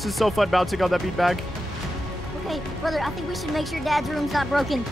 This is so fun bouncing on that beanbag. Okay, brother, I think we should make sure Dad's room's not broken.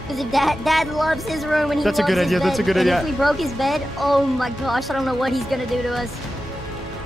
Because if dad, dad loves his room and he That's a good idea, bed, that's a good idea. if we broke his bed, oh my gosh, I don't know what he's gonna do to us.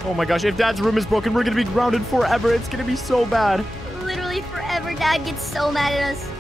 Oh my gosh, if dad's room is broken, we're gonna be grounded forever. It's gonna be so bad. Literally forever, dad gets so mad at us.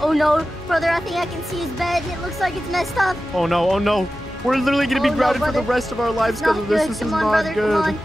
Oh no, brother, I think I can see his bed it looks like it's messed up. Oh no, oh no. We're literally gonna be Oh, no, grounded for the rest of our lives because of this. This come is on, not brother, good. come on.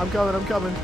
I'm coming, I'm coming.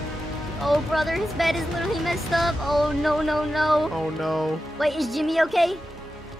Oh, brother, his bed is literally messed up. Oh, no, no, no. Oh no. Wait, is Jimmy okay?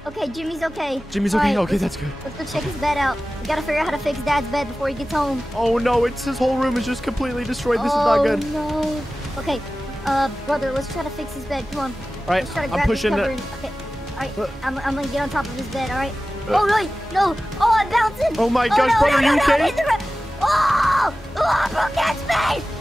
Okay, Jimmy's okay. Jimmy's All okay. right, okay, that's good. Let's go check his bed out. We gotta figure out how to fix Dad's bed before he gets home. Oh no, it's his whole room is just completely destroyed. This oh, is not good. no. Okay, uh, brother, let's try to fix his bed. Come on. All right, Let's try to I'm grab pushing it. Okay. All right, Uh. I'm, I'm gonna get on top of his bed. All right. Uh. oh wait, no. Oh, I'm bouncing. Oh my oh, gosh, no, brother, no, you no, okay? No, the ground. oh, oh, I broke Dad's bed.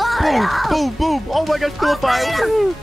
Oh Boom, boom, boom. Oh my gosh, pillow Oh, fight. no.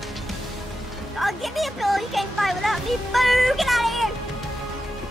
Oh, give me a pillow. You can't fight without me. Boo! Get out of here.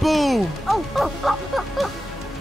Boom. Oh, oh, oh, oh, oh.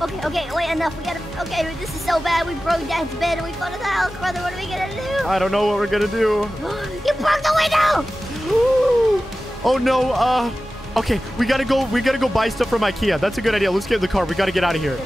Okay, okay, wait, enough. We gotta. Okay, this is so bad. We broke Dad's bed and we fell to the house, brother. What are we gonna do? I don't know what we're gonna do. you broke the window. oh no, uh, okay, we gotta go, we gotta go buy stuff from Ikea. That's a good idea. Let's get in the car. We gotta get out of here.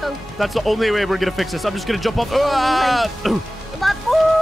Go, go. That's the only way we're gonna fix this. I'm just gonna jump off. Ah! Come Come on.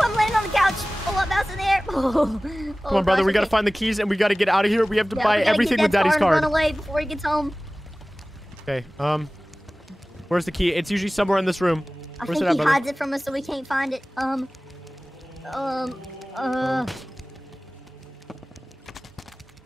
I'm laying on the couch. Oh, I'm bouncing there. Oh, on, brother. We gotta find the keys and we gotta get out of here. We have to buy everything with Daddy's Run card. away before he gets home. Okay, um, where's the key? It's usually somewhere in this room. I Where's think it at, he brother? hides it from us so we can't find it. Um, um, uh.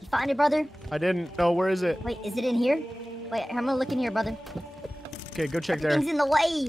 You find it, brother? I didn't No, Where is it? Wait, is it in here? Wait, I'm gonna look in here, brother. Okay, go check there. Everything's in the way.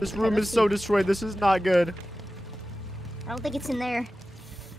This room is so destroyed. This is not good. I don't think it's in there.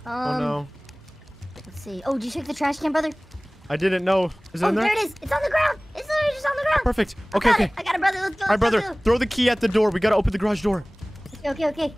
Um, Oh no. Let's see. Oh, did you check the trash can, brother? I didn't know. Is it oh, in there? there it is. It's on the ground. It's literally just on the ground. Perfect. Okay, got okay. It. I got it, brother. Let's go. All right, brother. go. Throw the key at the door. We gotta open the garage door. Okay, okay, okay.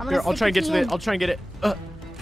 I'm Here, I'll try and get to in. I'll try and get it. Uh,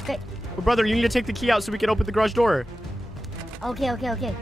Okay. well, brother, you need to take the key out so we can open the garage door. Okay, okay, okay.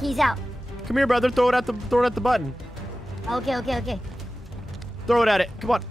Keys out. Come here, brother. Throw it at the. Throw it at the button. Okay, okay, okay. Throw it at it. Come on.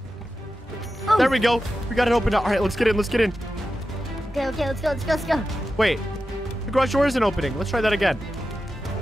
Boom. There we go. We got it opened up. All right, let's get in. Let's get in. Okay, okay, let's go, let's go, let's go. Wait. The garage door isn't opening. Let's try that again.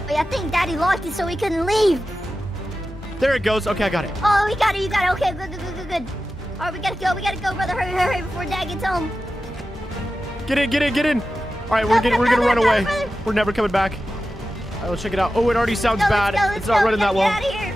Wait, I think Daddy locked it so we couldn't leave. There it goes. Okay, I got it. Oh, we got it, you got it. Okay, good, good, good, good, good. All right, we gotta go, we gotta go, brother. Hurry, hurry, hurry before Dad gets home. Get in. Get in. Get in. All right, we're Go, getting. go, We're gonna go, run away. We're never coming back. All right, let's check it out. Oh, it already sounds Go, bad. let's go, let's it's not We running that well. Out of here.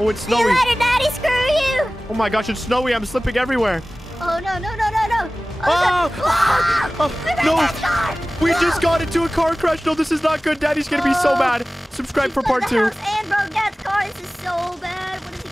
Oh, it's See you snowy. later, Daddy. Screw you. Oh my gosh, it's snowy. I'm slipping everywhere. Oh no, no, no, no, no. Oh! Oh, Oh, we got no. We No. just got into a car crash. No, this is not good. Daddy's gonna be so Oh. mad. Subscribe We for part two. And broke Dad's car. This is so bad. What is